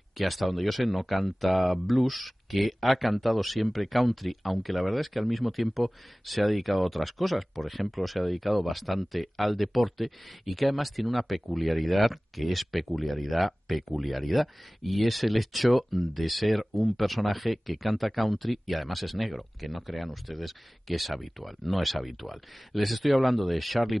que hasta donde yo sé no canta blues, que ha cantado siempre country, aunque la verdad es que al mismo tiempo se ha dedicado a otras cosas. Por ejemplo, se ha dedicado bastante al deporte y que además tiene una peculiaridad que es peculiaridad, peculiaridad, y es el hecho de ser un personaje que canta country y además es negro, que no crean ustedes que es habitual, no es habitual. Les estoy hablando de Charlie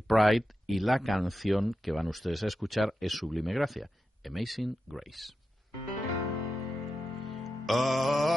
Pride y la canción que van ustedes a escuchar es Sublime Gracia, Amazing Grace.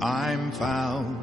I'm found.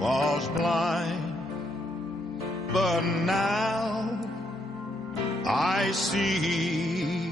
Was blind, but now I see.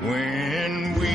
When we've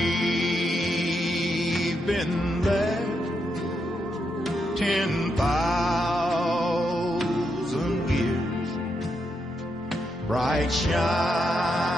been there ten thousand years, bright shining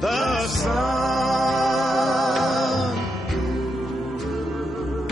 the sun.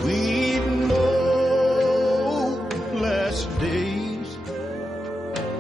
We've no less days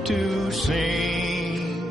to sing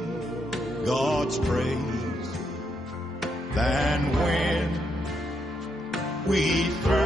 God's praise than when we first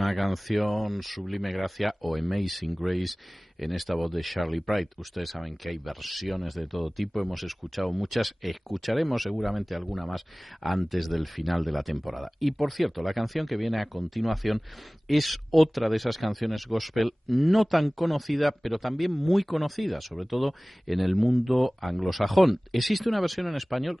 Bellísima canción, Sublime Gracia o Amazing Grace en esta voz de Charlie Pride. Ustedes saben que hay versiones de todo tipo, hemos escuchado muchas, escucharemos seguramente alguna más antes del final de la temporada. Y por cierto, la canción que viene a continuación es otra de esas canciones gospel no tan conocida, pero también muy conocida, sobre todo en el mundo anglosajón. Existe una versión en español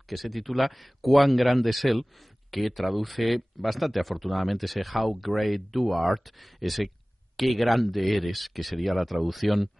que se titula Cuán grande es él, que traduce bastante afortunadamente ese How Great Du Art, ese qué grande eres, que sería la traducción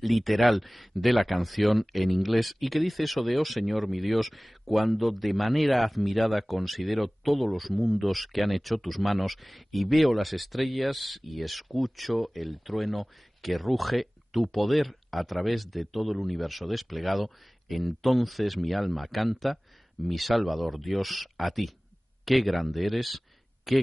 literal de la canción en inglés y que dice eso de, oh Señor mi Dios, cuando de manera admirada considero todos los mundos que han hecho tus manos y veo las estrellas y escucho el trueno que ruge tu poder a través de todo el universo desplegado, entonces mi alma canta, mi Salvador Dios, a ti. Qué grande eres, qué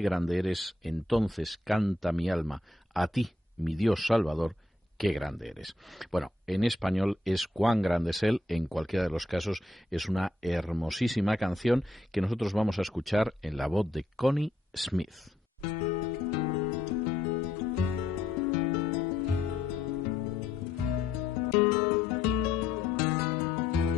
grande eres, entonces canta mi alma, a ti, mi Dios Salvador, qué grande eres. Bueno, en español es cuán grande es él, en cualquiera de los casos es una hermosísima canción que nosotros vamos a escuchar en la voz de Connie Smith.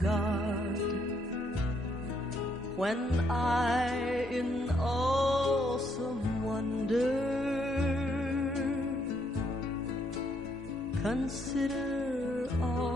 God, when I in awesome wonder consider all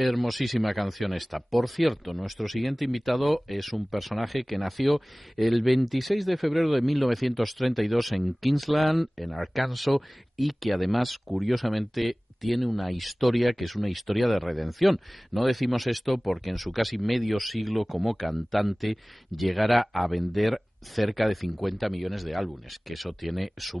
Hermosísima canción esta. Por cierto, nuestro siguiente invitado es un personaje que nació el 26 de febrero de 1932 en Kingsland, en Arkansas, y que además, curiosamente, tiene una historia que es una historia de redención. No decimos esto porque en su casi medio siglo como cantante llegara a vender cerca de 50 millones de álbumes, que eso tiene su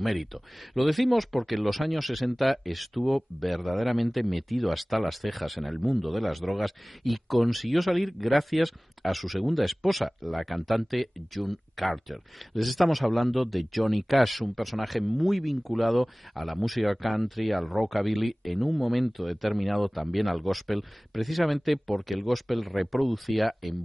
mérito. Lo decimos porque en los años 60 estuvo verdaderamente metido hasta las cejas en el mundo de las drogas y consiguió salir gracias a su segunda esposa, la cantante June Carter. Les estamos hablando de Johnny Cash, un personaje muy vinculado a la música country, al rockabilly, en un momento determinado también al gospel, precisamente porque el gospel reproducía en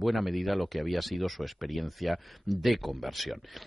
buena medida lo que había sido su experiencia de conversión.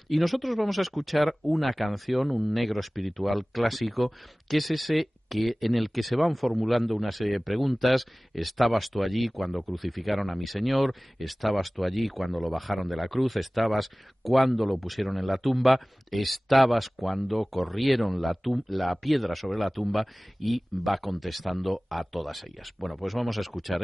Y nosotros vamos a escuchar una canción, un negro espiritual clásico, que es ese que en el que se van formulando una serie de preguntas. ¿Estabas tú allí cuando crucificaron a mi Señor? ¿Estabas tú allí cuando lo bajaron de la cruz? ¿Estabas cuando lo pusieron en la tumba? ¿Estabas cuando corrieron la, la piedra sobre la tumba? Y va contestando a todas ellas. Bueno, pues vamos a escuchar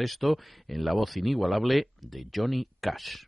esto en la voz inigualable de Johnny Cash.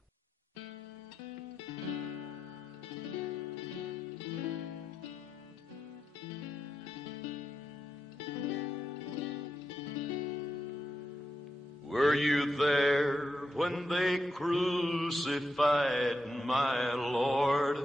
Were you there when they crucified my Lord?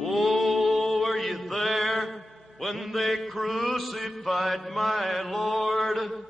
Oh, were you there when they crucified my Lord?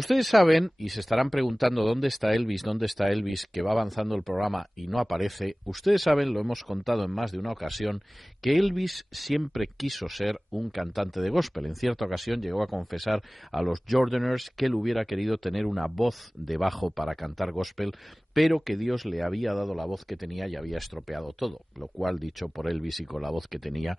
Ustedes saben y se estarán preguntando dónde está Elvis, dónde está Elvis, que va avanzando el programa y no aparece. Ustedes saben, lo hemos contado en más de una ocasión, que Elvis siempre quiso ser un cantante de gospel. En cierta ocasión llegó a confesar a los Jordaners que él hubiera querido tener una voz de bajo para cantar gospel, pero que Dios le había dado la voz que tenía y había estropeado todo, lo cual, dicho por Elvis y con la voz que tenía,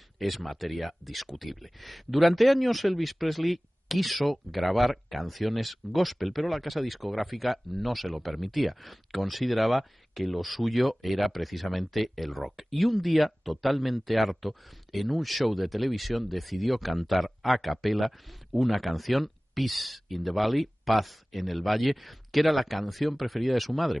es materia discutible. Durante años Elvis Presley quiso grabar canciones gospel, pero la casa discográfica no se lo permitía. Consideraba que lo suyo era precisamente el rock. Y un día, totalmente harto, en un show de televisión decidió cantar a capela una canción Peace in the Valley, Paz en el Valle, que era la canción preferida de su madre,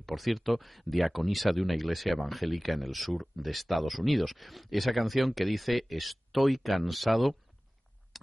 por cierto, diaconisa de una iglesia evangélica en el sur de Estados Unidos. Esa canción que dice Estoy cansado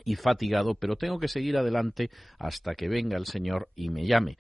y fatigado, pero tengo que seguir adelante hasta que venga el Señor y me llame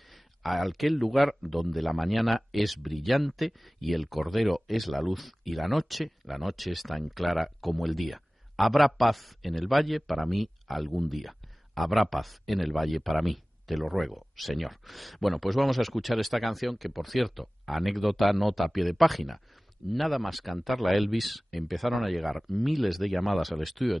a aquel lugar donde la mañana es brillante y el cordero es la luz y la noche, la noche es tan clara como el día. Habrá paz en el valle para mí algún día. Habrá paz en el valle para mí. Te lo ruego, Señor. Bueno, pues vamos a escuchar esta canción que, por cierto, anécdota nota a pie de página nada más cantarla Elvis, empezaron a llegar miles de llamadas al estudio de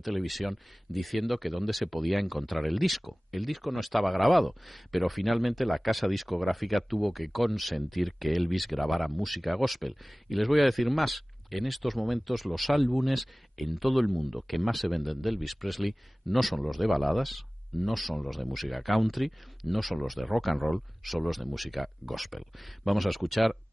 televisión diciendo que dónde se podía encontrar el disco. El disco no estaba grabado, pero finalmente la casa discográfica tuvo que consentir que Elvis grabara música gospel. Y les voy a decir más. En estos momentos los álbumes en todo el mundo que más se venden de Elvis Presley no son los de baladas, no son los de música country, no son los de rock and roll, son los de música gospel. Vamos a escuchar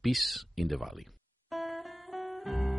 Peace in the Valley. thank you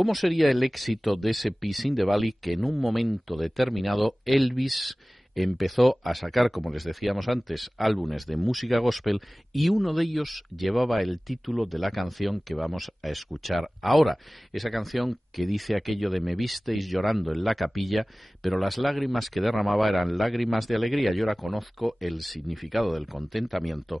¿cómo sería el éxito de ese Peace in the Valley que en un momento determinado Elvis empezó a sacar, como les decíamos antes, álbumes de música gospel y uno de ellos llevaba el título de la canción que vamos a escuchar ahora. Esa canción que dice aquello de me visteis llorando en la capilla, pero las lágrimas que derramaba eran lágrimas de alegría. Yo ahora conozco el significado del contentamiento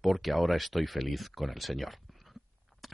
porque ahora estoy feliz con el Señor.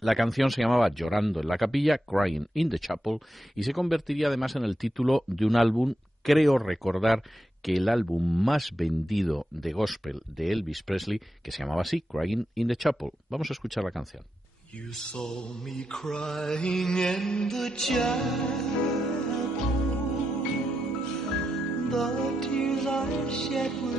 La canción se llamaba Llorando en la capilla, Crying in the Chapel, y se convertiría además en el título de un álbum, creo recordar que el álbum más vendido de gospel de Elvis Presley, que se llamaba así, Crying in the Chapel. Vamos a escuchar la canción.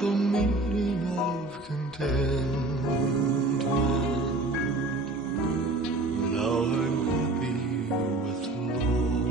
The meaning of contentment. Now I'm happy with the Lord.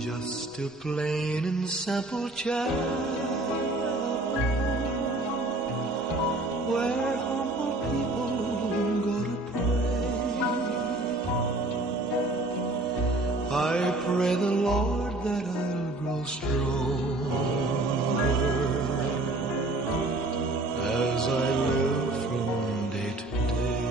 Just a plain and simple child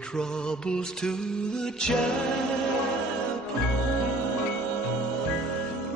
troubles to the chapel.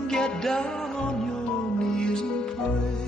Get down on your knees and pray.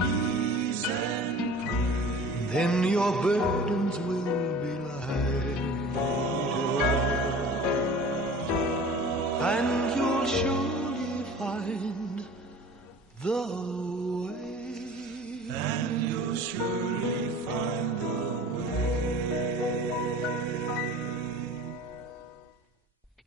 Knees and pray. Then your burdens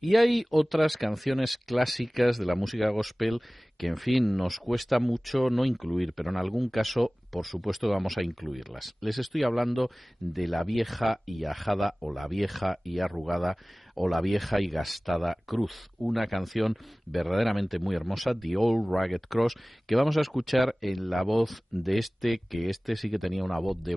Y hay otras canciones clásicas de la música gospel que, en fin, nos cuesta mucho no incluir, pero en algún caso, por supuesto, vamos a incluirlas. Les estoy hablando de la vieja y ajada o la vieja y arrugada o la vieja y gastada cruz, una canción verdaderamente muy hermosa, The Old Ragged Cross, que vamos a escuchar en la voz de este, que este sí que tenía una voz de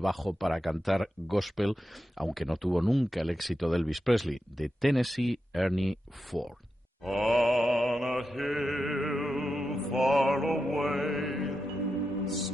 bajo para cantar gospel, aunque no tuvo nunca el éxito de Elvis Presley, de Tennessee Ernie Ford. A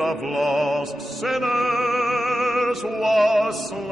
of lost sinners was slain.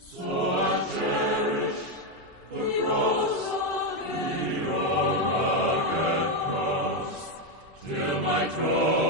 So I cherish the cross, the rugged cross, till my trophies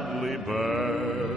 gladly bear.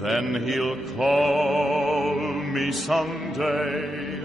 Then he'll call me someday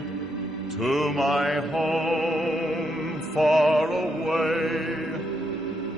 to my home far away,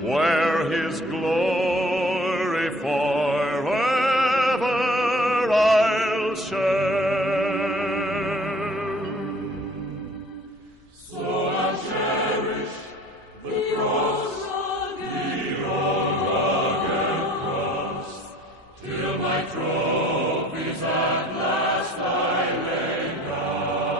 where his glory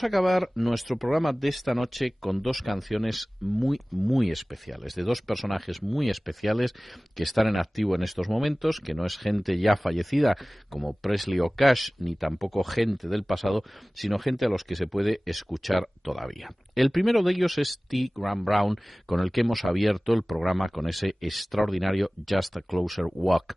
vamos a acabar nuestro programa de esta noche con dos canciones muy, muy especiales, de dos personajes muy especiales que están en activo en estos momentos, que no es gente ya fallecida como Presley o Cash, ni tampoco gente del pasado, sino gente a los que se puede escuchar todavía. El primero de ellos es T. Graham Brown, con el que hemos abierto el programa con ese extraordinario Just a Closer Walk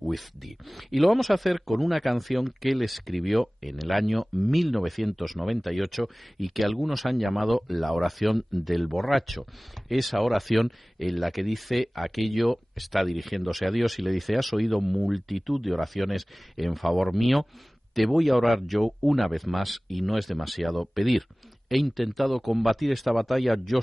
with Thee. Y lo vamos a hacer con una canción que él escribió en el año 1998 y que algunos han llamado la oración del borracho. Esa oración en la que dice aquello, está dirigiéndose a Dios y le dice, has oído multitud de oraciones en favor mío, te voy a orar yo una vez más y no es demasiado pedir. He intentado combatir esta batalla yo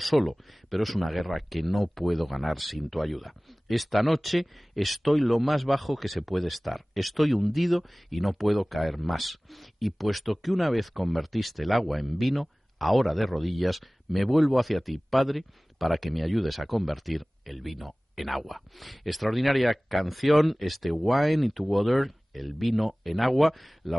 solo, pero es una guerra que no puedo ganar sin tu ayuda. Esta noche estoy lo más bajo que se puede estar. Estoy hundido y no puedo caer más. Y puesto que una vez convertiste el agua en vino, ahora de rodillas me vuelvo hacia ti, Padre, para que me ayudes a convertir el vino en agua. Extraordinaria canción, este Wine into Water, el vino en agua, la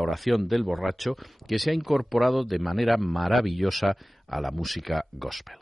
oración del borracho, que se ha incorporado de manera maravillosa a la música gospel.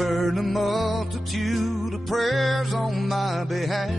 Heard a multitude of prayers on my behalf.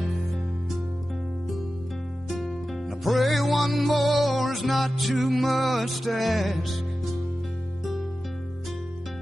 And I pray one more is not too much to ask.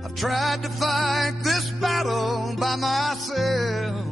I've tried to fight this battle by myself.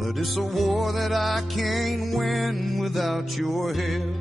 But it's a war that I can't win without your help.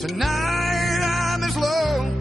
Tonight I'm as low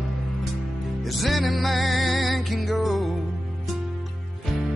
as any man can go.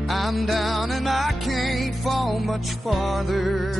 I'm down and I can't fall much farther.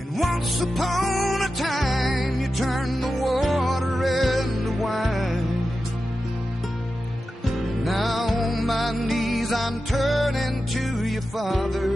And once upon a time, you turned the water into wine. Now on my knees, I'm turning to you, Father.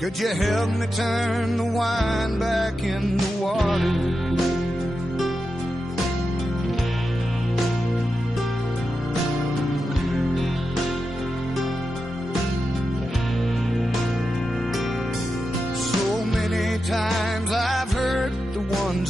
Could you help me turn the wine back into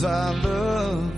ones I love.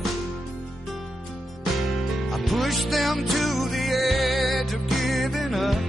I pushed them to the edge of giving up.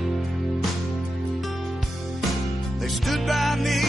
They stood by me,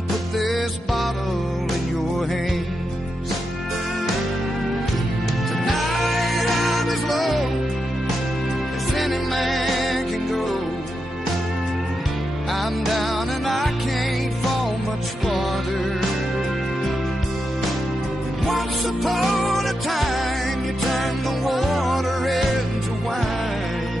upon a time, you turned the water into wine.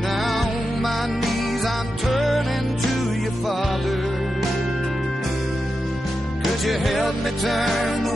Now my knees, I'm turning to you, Father. Could you help me turn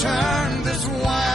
turn this wine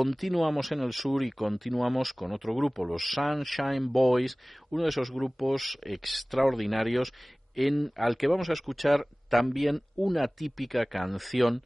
Continuamos en el sur y continuamos con otro grupo, los Sunshine Boys, uno de esos grupos extraordinarios en al que vamos a escuchar también una típica canción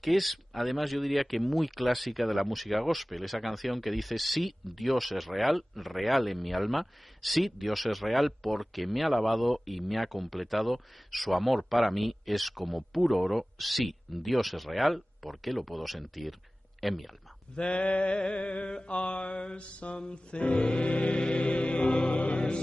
que es además yo diría que muy clásica de la música gospel, esa canción que dice sí, Dios es real, real en mi alma, sí, Dios es real porque me ha lavado y me ha completado, su amor para mí es como puro oro, sí, Dios es real porque lo puedo sentir en mi alma. There are some things,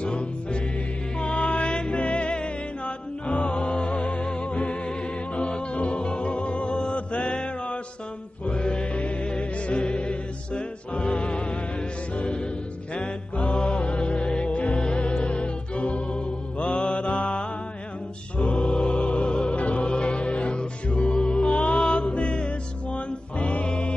some things I may not know.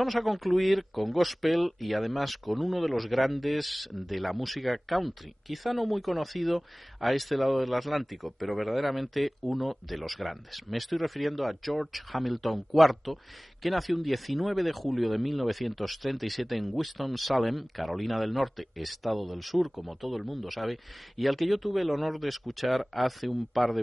Vamos a concluir con gospel y además con uno de los grandes de la música country, quizá no muy conocido a este lado del Atlántico, pero verdaderamente uno de los grandes. Me estoy refiriendo a George Hamilton IV, que nació un 19 de julio de 1937 en Winston-Salem, Carolina del Norte, estado del sur, como todo el mundo sabe, y al que yo tuve el honor de escuchar hace un par de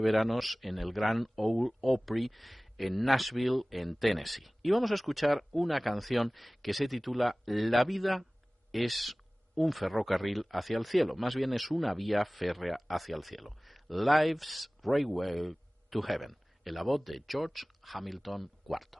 veranos en el Grand Ole Opry en Nashville, en Tennessee. Y vamos a escuchar una canción que se titula La vida es un ferrocarril hacia el cielo, más bien es una vía férrea hacia el cielo. Life's Railway to Heaven, en la voz de George Hamilton IV.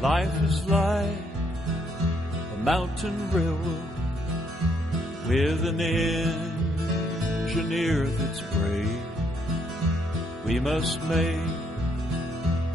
Life is mountain railroad with an engineer that's brave. We must make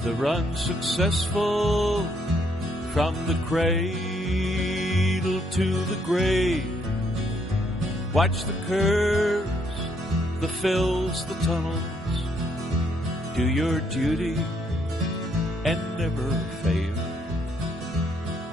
the run successful from the cradle to the grave. Watch the curves, the fills, the tunnels. Do your duty and never fail.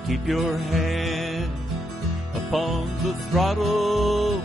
Keep your hand upon the throttle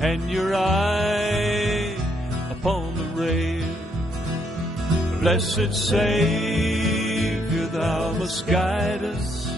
and your eye upon the rail. Blessed Savior, thou must guide us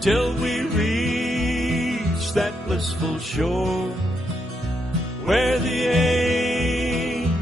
till we reach that blissful shore where the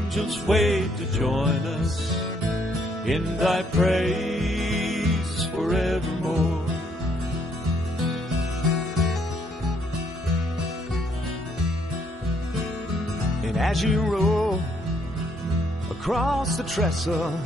angels wait to join us in thy praise forevermore. As you roll across the trestle,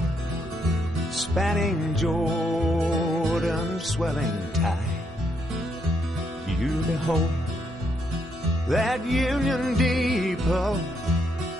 spanning Jordan's swelling tide, you behold that Union Depot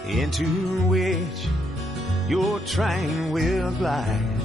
into which your train will glide.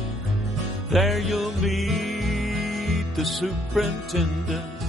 There you'll meet the superintendent,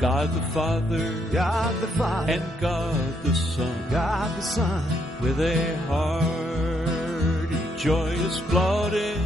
God the Father, God the Father, and God the Son, God the Son, with a hearty, joyous plauding,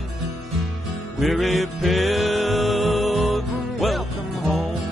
weary pilgrim, welcome home.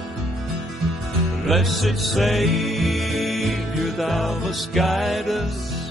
Blessed Savior, thou must guide us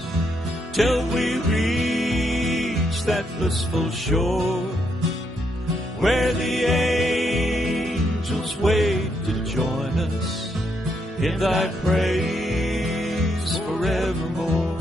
till we reach that blissful shore where the angels wait to join us in thy praise forevermore.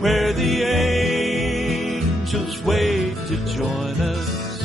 Where the angels wait to join us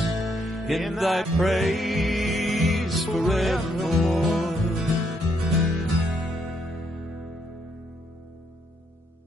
in thy praise forevermore.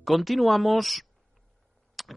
Continuamos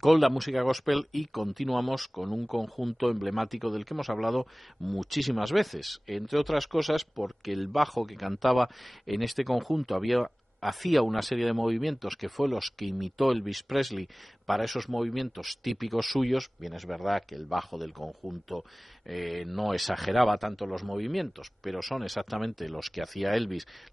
con la música gospel y continuamos con un conjunto emblemático del que hemos hablado muchísimas veces, entre otras cosas porque el bajo que cantaba en este conjunto había hacía una serie de movimientos que fue los que imitó Elvis Presley para esos movimientos típicos suyos. Bien, es verdad que el bajo del conjunto eh, no exageraba tanto los movimientos, pero son exactamente los que hacía Elvis,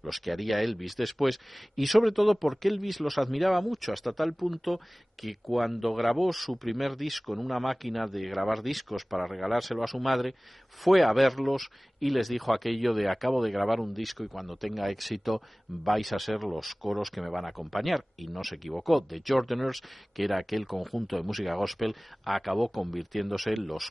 los que haría Elvis después, y sobre todo porque Elvis los admiraba mucho, hasta tal punto que cuando grabó su primer disco en una máquina de grabar discos para regalárselo a su madre, fue a verlos y les dijo aquello de acabo de grabar un disco y cuando tenga éxito vais a ser los coros que me van a acompañar. Y no se equivocó. The Jordaners, que era aquel conjunto de música gospel, acabó convirtiéndose en los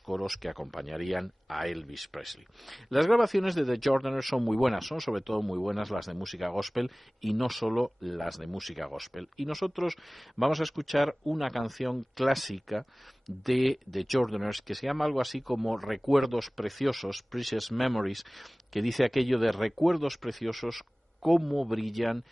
coros que acompañarían a Elvis Presley. Las grabaciones de The Jordaners son muy buenas, son sobre todo muy buenas las de música gospel y no solo las de música gospel. Y nosotros vamos a escuchar una canción clásica de The Jordaners que se llama algo así como Recuerdos Preciosos, Precious Memories, que dice aquello de recuerdos preciosos cómo brillan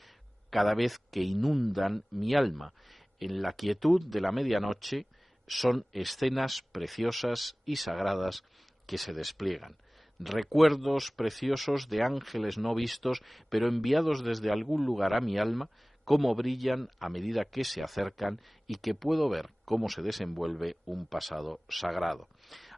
cada vez que inundan mi alma. En la quietud de la medianoche son escenas preciosas y sagradas que se despliegan. Recuerdos preciosos de ángeles no vistos, pero enviados desde algún lugar a mi alma, cómo brillan a medida que se acercan y que puedo ver cómo se desenvuelve un pasado sagrado.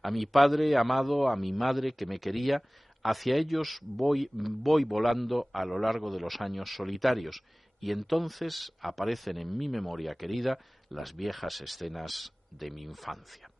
A mi padre amado, a mi madre que me quería, hacia ellos voy, voy volando a lo largo de los años solitarios, y entonces aparecen en mi memoria querida las viejas escenas de mi infancia.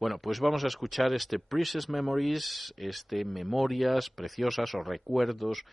Bueno, pues vamos a escuchar este Precious Memories, este Memorias preciosas o recuerdos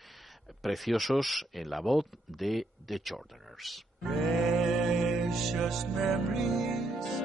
preciosos en la voz de The Jordaners. Precious memories,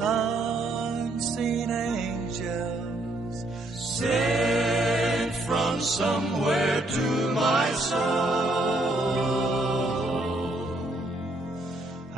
unseen angels, sent from somewhere to my soul.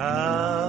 How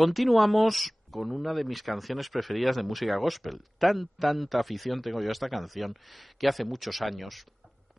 Continuamos con una de mis canciones preferidas de música gospel. Tan, tanta afición tengo yo a esta canción que hace muchos años,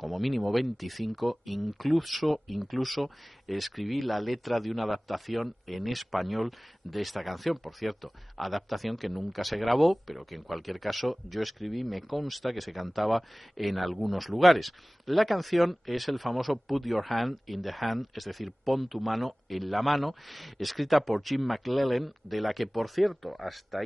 como mínimo 25, incluso, incluso escribí la letra de una adaptación en español de esta canción. Por cierto, adaptación que nunca se grabó, pero que en cualquier caso yo escribí, me consta que se cantaba en algunos lugares. La canción es el famoso Put Your Hand in the Hand, es decir, pon tu mano en la mano, escrita por Jim McClellan, de la que, por cierto, hasta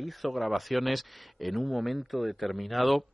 hizo grabaciones en un momento determinado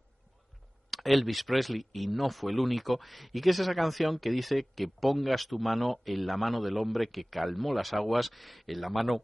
Elvis Presley y no fue el único, y que es esa canción que dice que pongas tu mano en la mano del hombre que calmó las aguas, en la mano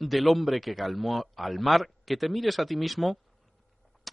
del hombre que calmó al mar, que te mires a ti mismo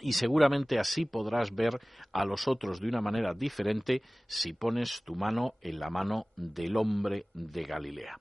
y seguramente así podrás ver a los otros de una manera diferente si pones tu mano en la mano del hombre de Galilea.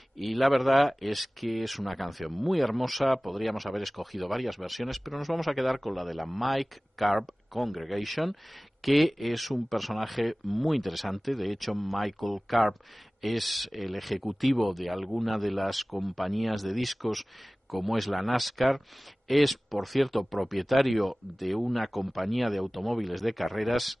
Y la verdad es que es una canción muy hermosa, podríamos haber escogido varias versiones, pero nos vamos a quedar con la de la Mike Carb Congregation, que es un personaje muy interesante. De hecho, Michael Carp es el ejecutivo de alguna de las compañías de discos como es la NASCAR, es, por cierto, propietario de una compañía de automóviles de carreras,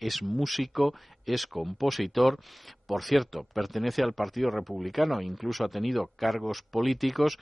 es músico, es compositor, por cierto, pertenece al Partido Republicano, incluso ha tenido cargos políticos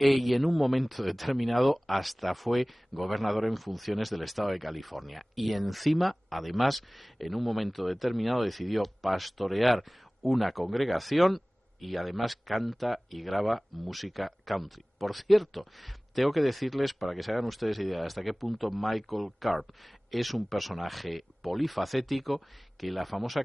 e, y en un momento determinado hasta fue gobernador en funciones del estado de California. Y encima, además, en un momento determinado decidió pastorear una congregación y además canta y graba música country. Por cierto, tengo que decirles, para que se hagan ustedes idea, hasta qué punto Michael Carp es un personaje polifacético que la famosa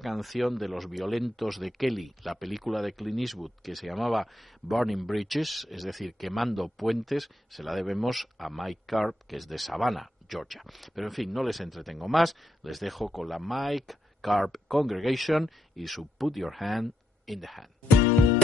canción de los violentos de Kelly, la película de Clint Eastwood que se llamaba Burning Bridges, es decir, quemando puentes, se la debemos a Mike Carp, que es de Savannah, Georgia. Pero en fin, no les entretengo más, les dejo con la Mike Carp Congregation y su Put Your Hand in the Hand.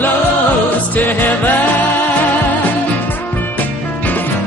Close to heaven.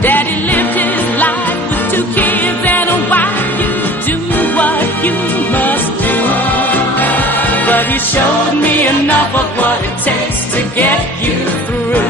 Daddy lived his life with two kids and a wife. You do what you must do. But he showed me enough of what it takes to get you through.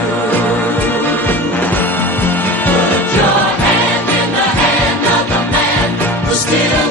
Put your hand in the hand of the man who stilled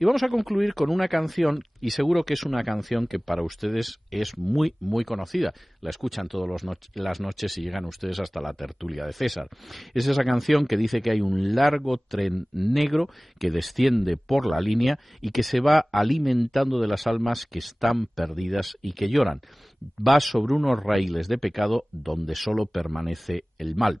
vamos a concluir con una canción, y seguro que es una canción que para ustedes es muy, muy conocida. La escuchan todas las noches y llegan ustedes hasta la tertulia de César. Es esa canción que dice que hay un largo tren negro que desciende por la línea y que se va alimentando de las almas que están perdidas y que lloran. Va sobre unos raíles de pecado donde solo permanece el mal.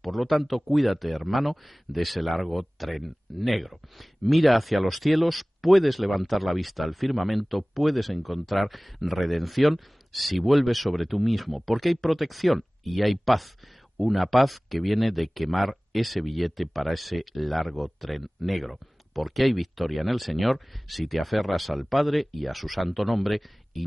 Por lo tanto, cuídate, hermano, de ese largo tren negro. Mira hacia los cielos, puedes levantar la vista al firmamento, puedes encontrar redención si vuelves sobre tú mismo, porque hay protección y hay paz, una paz que viene de quemar ese billete para ese largo tren negro. Porque hay victoria en el Señor si te aferras al Padre y a su santo nombre y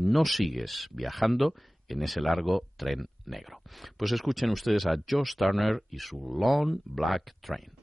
no sigues viajando en ese largo tren negro. Pues escuchen ustedes a Josh Turner y su Long Black Train.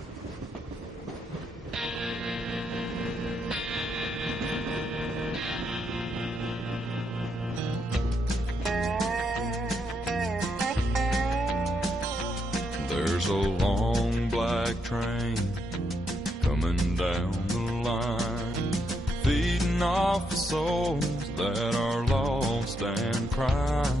out the souls that are lost and crying.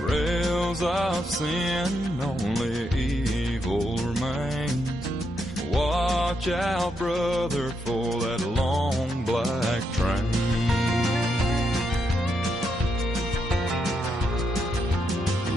Rails of sin, only evil remains. Watch out, brother, for that long black train.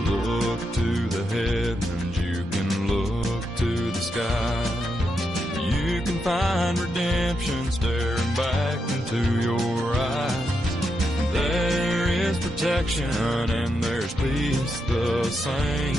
Look to the heavens, you can look to the sky. You can find redemption there to your eyes. There is protection and there's peace the same.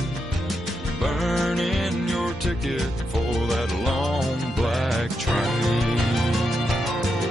Burning your ticket for that long black train.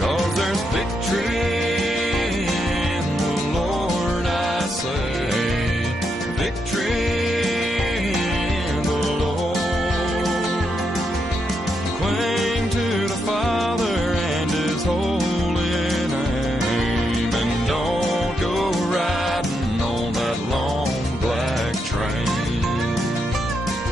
Cause there's victory in the Lord, I say. Victory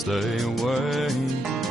stay away.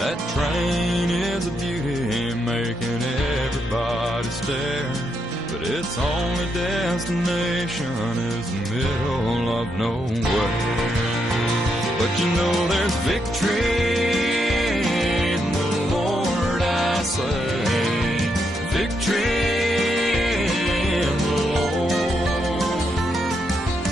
That train is a beauty, making everybody stare. But its only destination is the middle of nowhere. But you know there's victory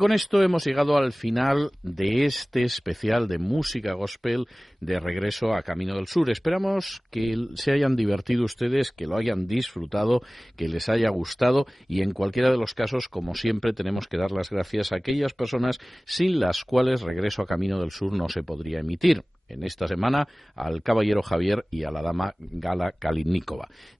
con esto hemos llegado al final de este especial de música gospel de regreso a Camino del Sur. Esperamos que se hayan divertido ustedes, que lo hayan disfrutado, que les haya gustado y en cualquiera de los casos, como siempre, tenemos que dar las gracias a aquellas personas sin las cuales regreso a Camino del Sur no se podría emitir en esta semana al caballero Javier y a la dama Gala Kalinikova.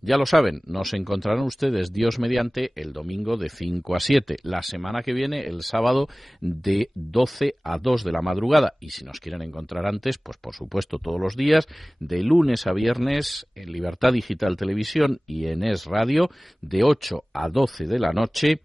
Ya lo saben, nos encontrarán ustedes Dios mediante el domingo de 5 a 7, la semana que viene el sábado de 12 a 2 de la madrugada y si nos quieren encontrar antes, pues por supuesto todos los días de lunes a viernes en Libertad Digital Televisión y en Es Radio de 8 a 12 de la noche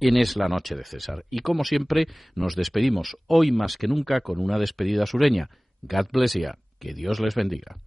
en Es la Noche de César. Y como siempre, nos despedimos hoy más que nunca con una despedida sureña. God bless you. Que Dios les bendiga.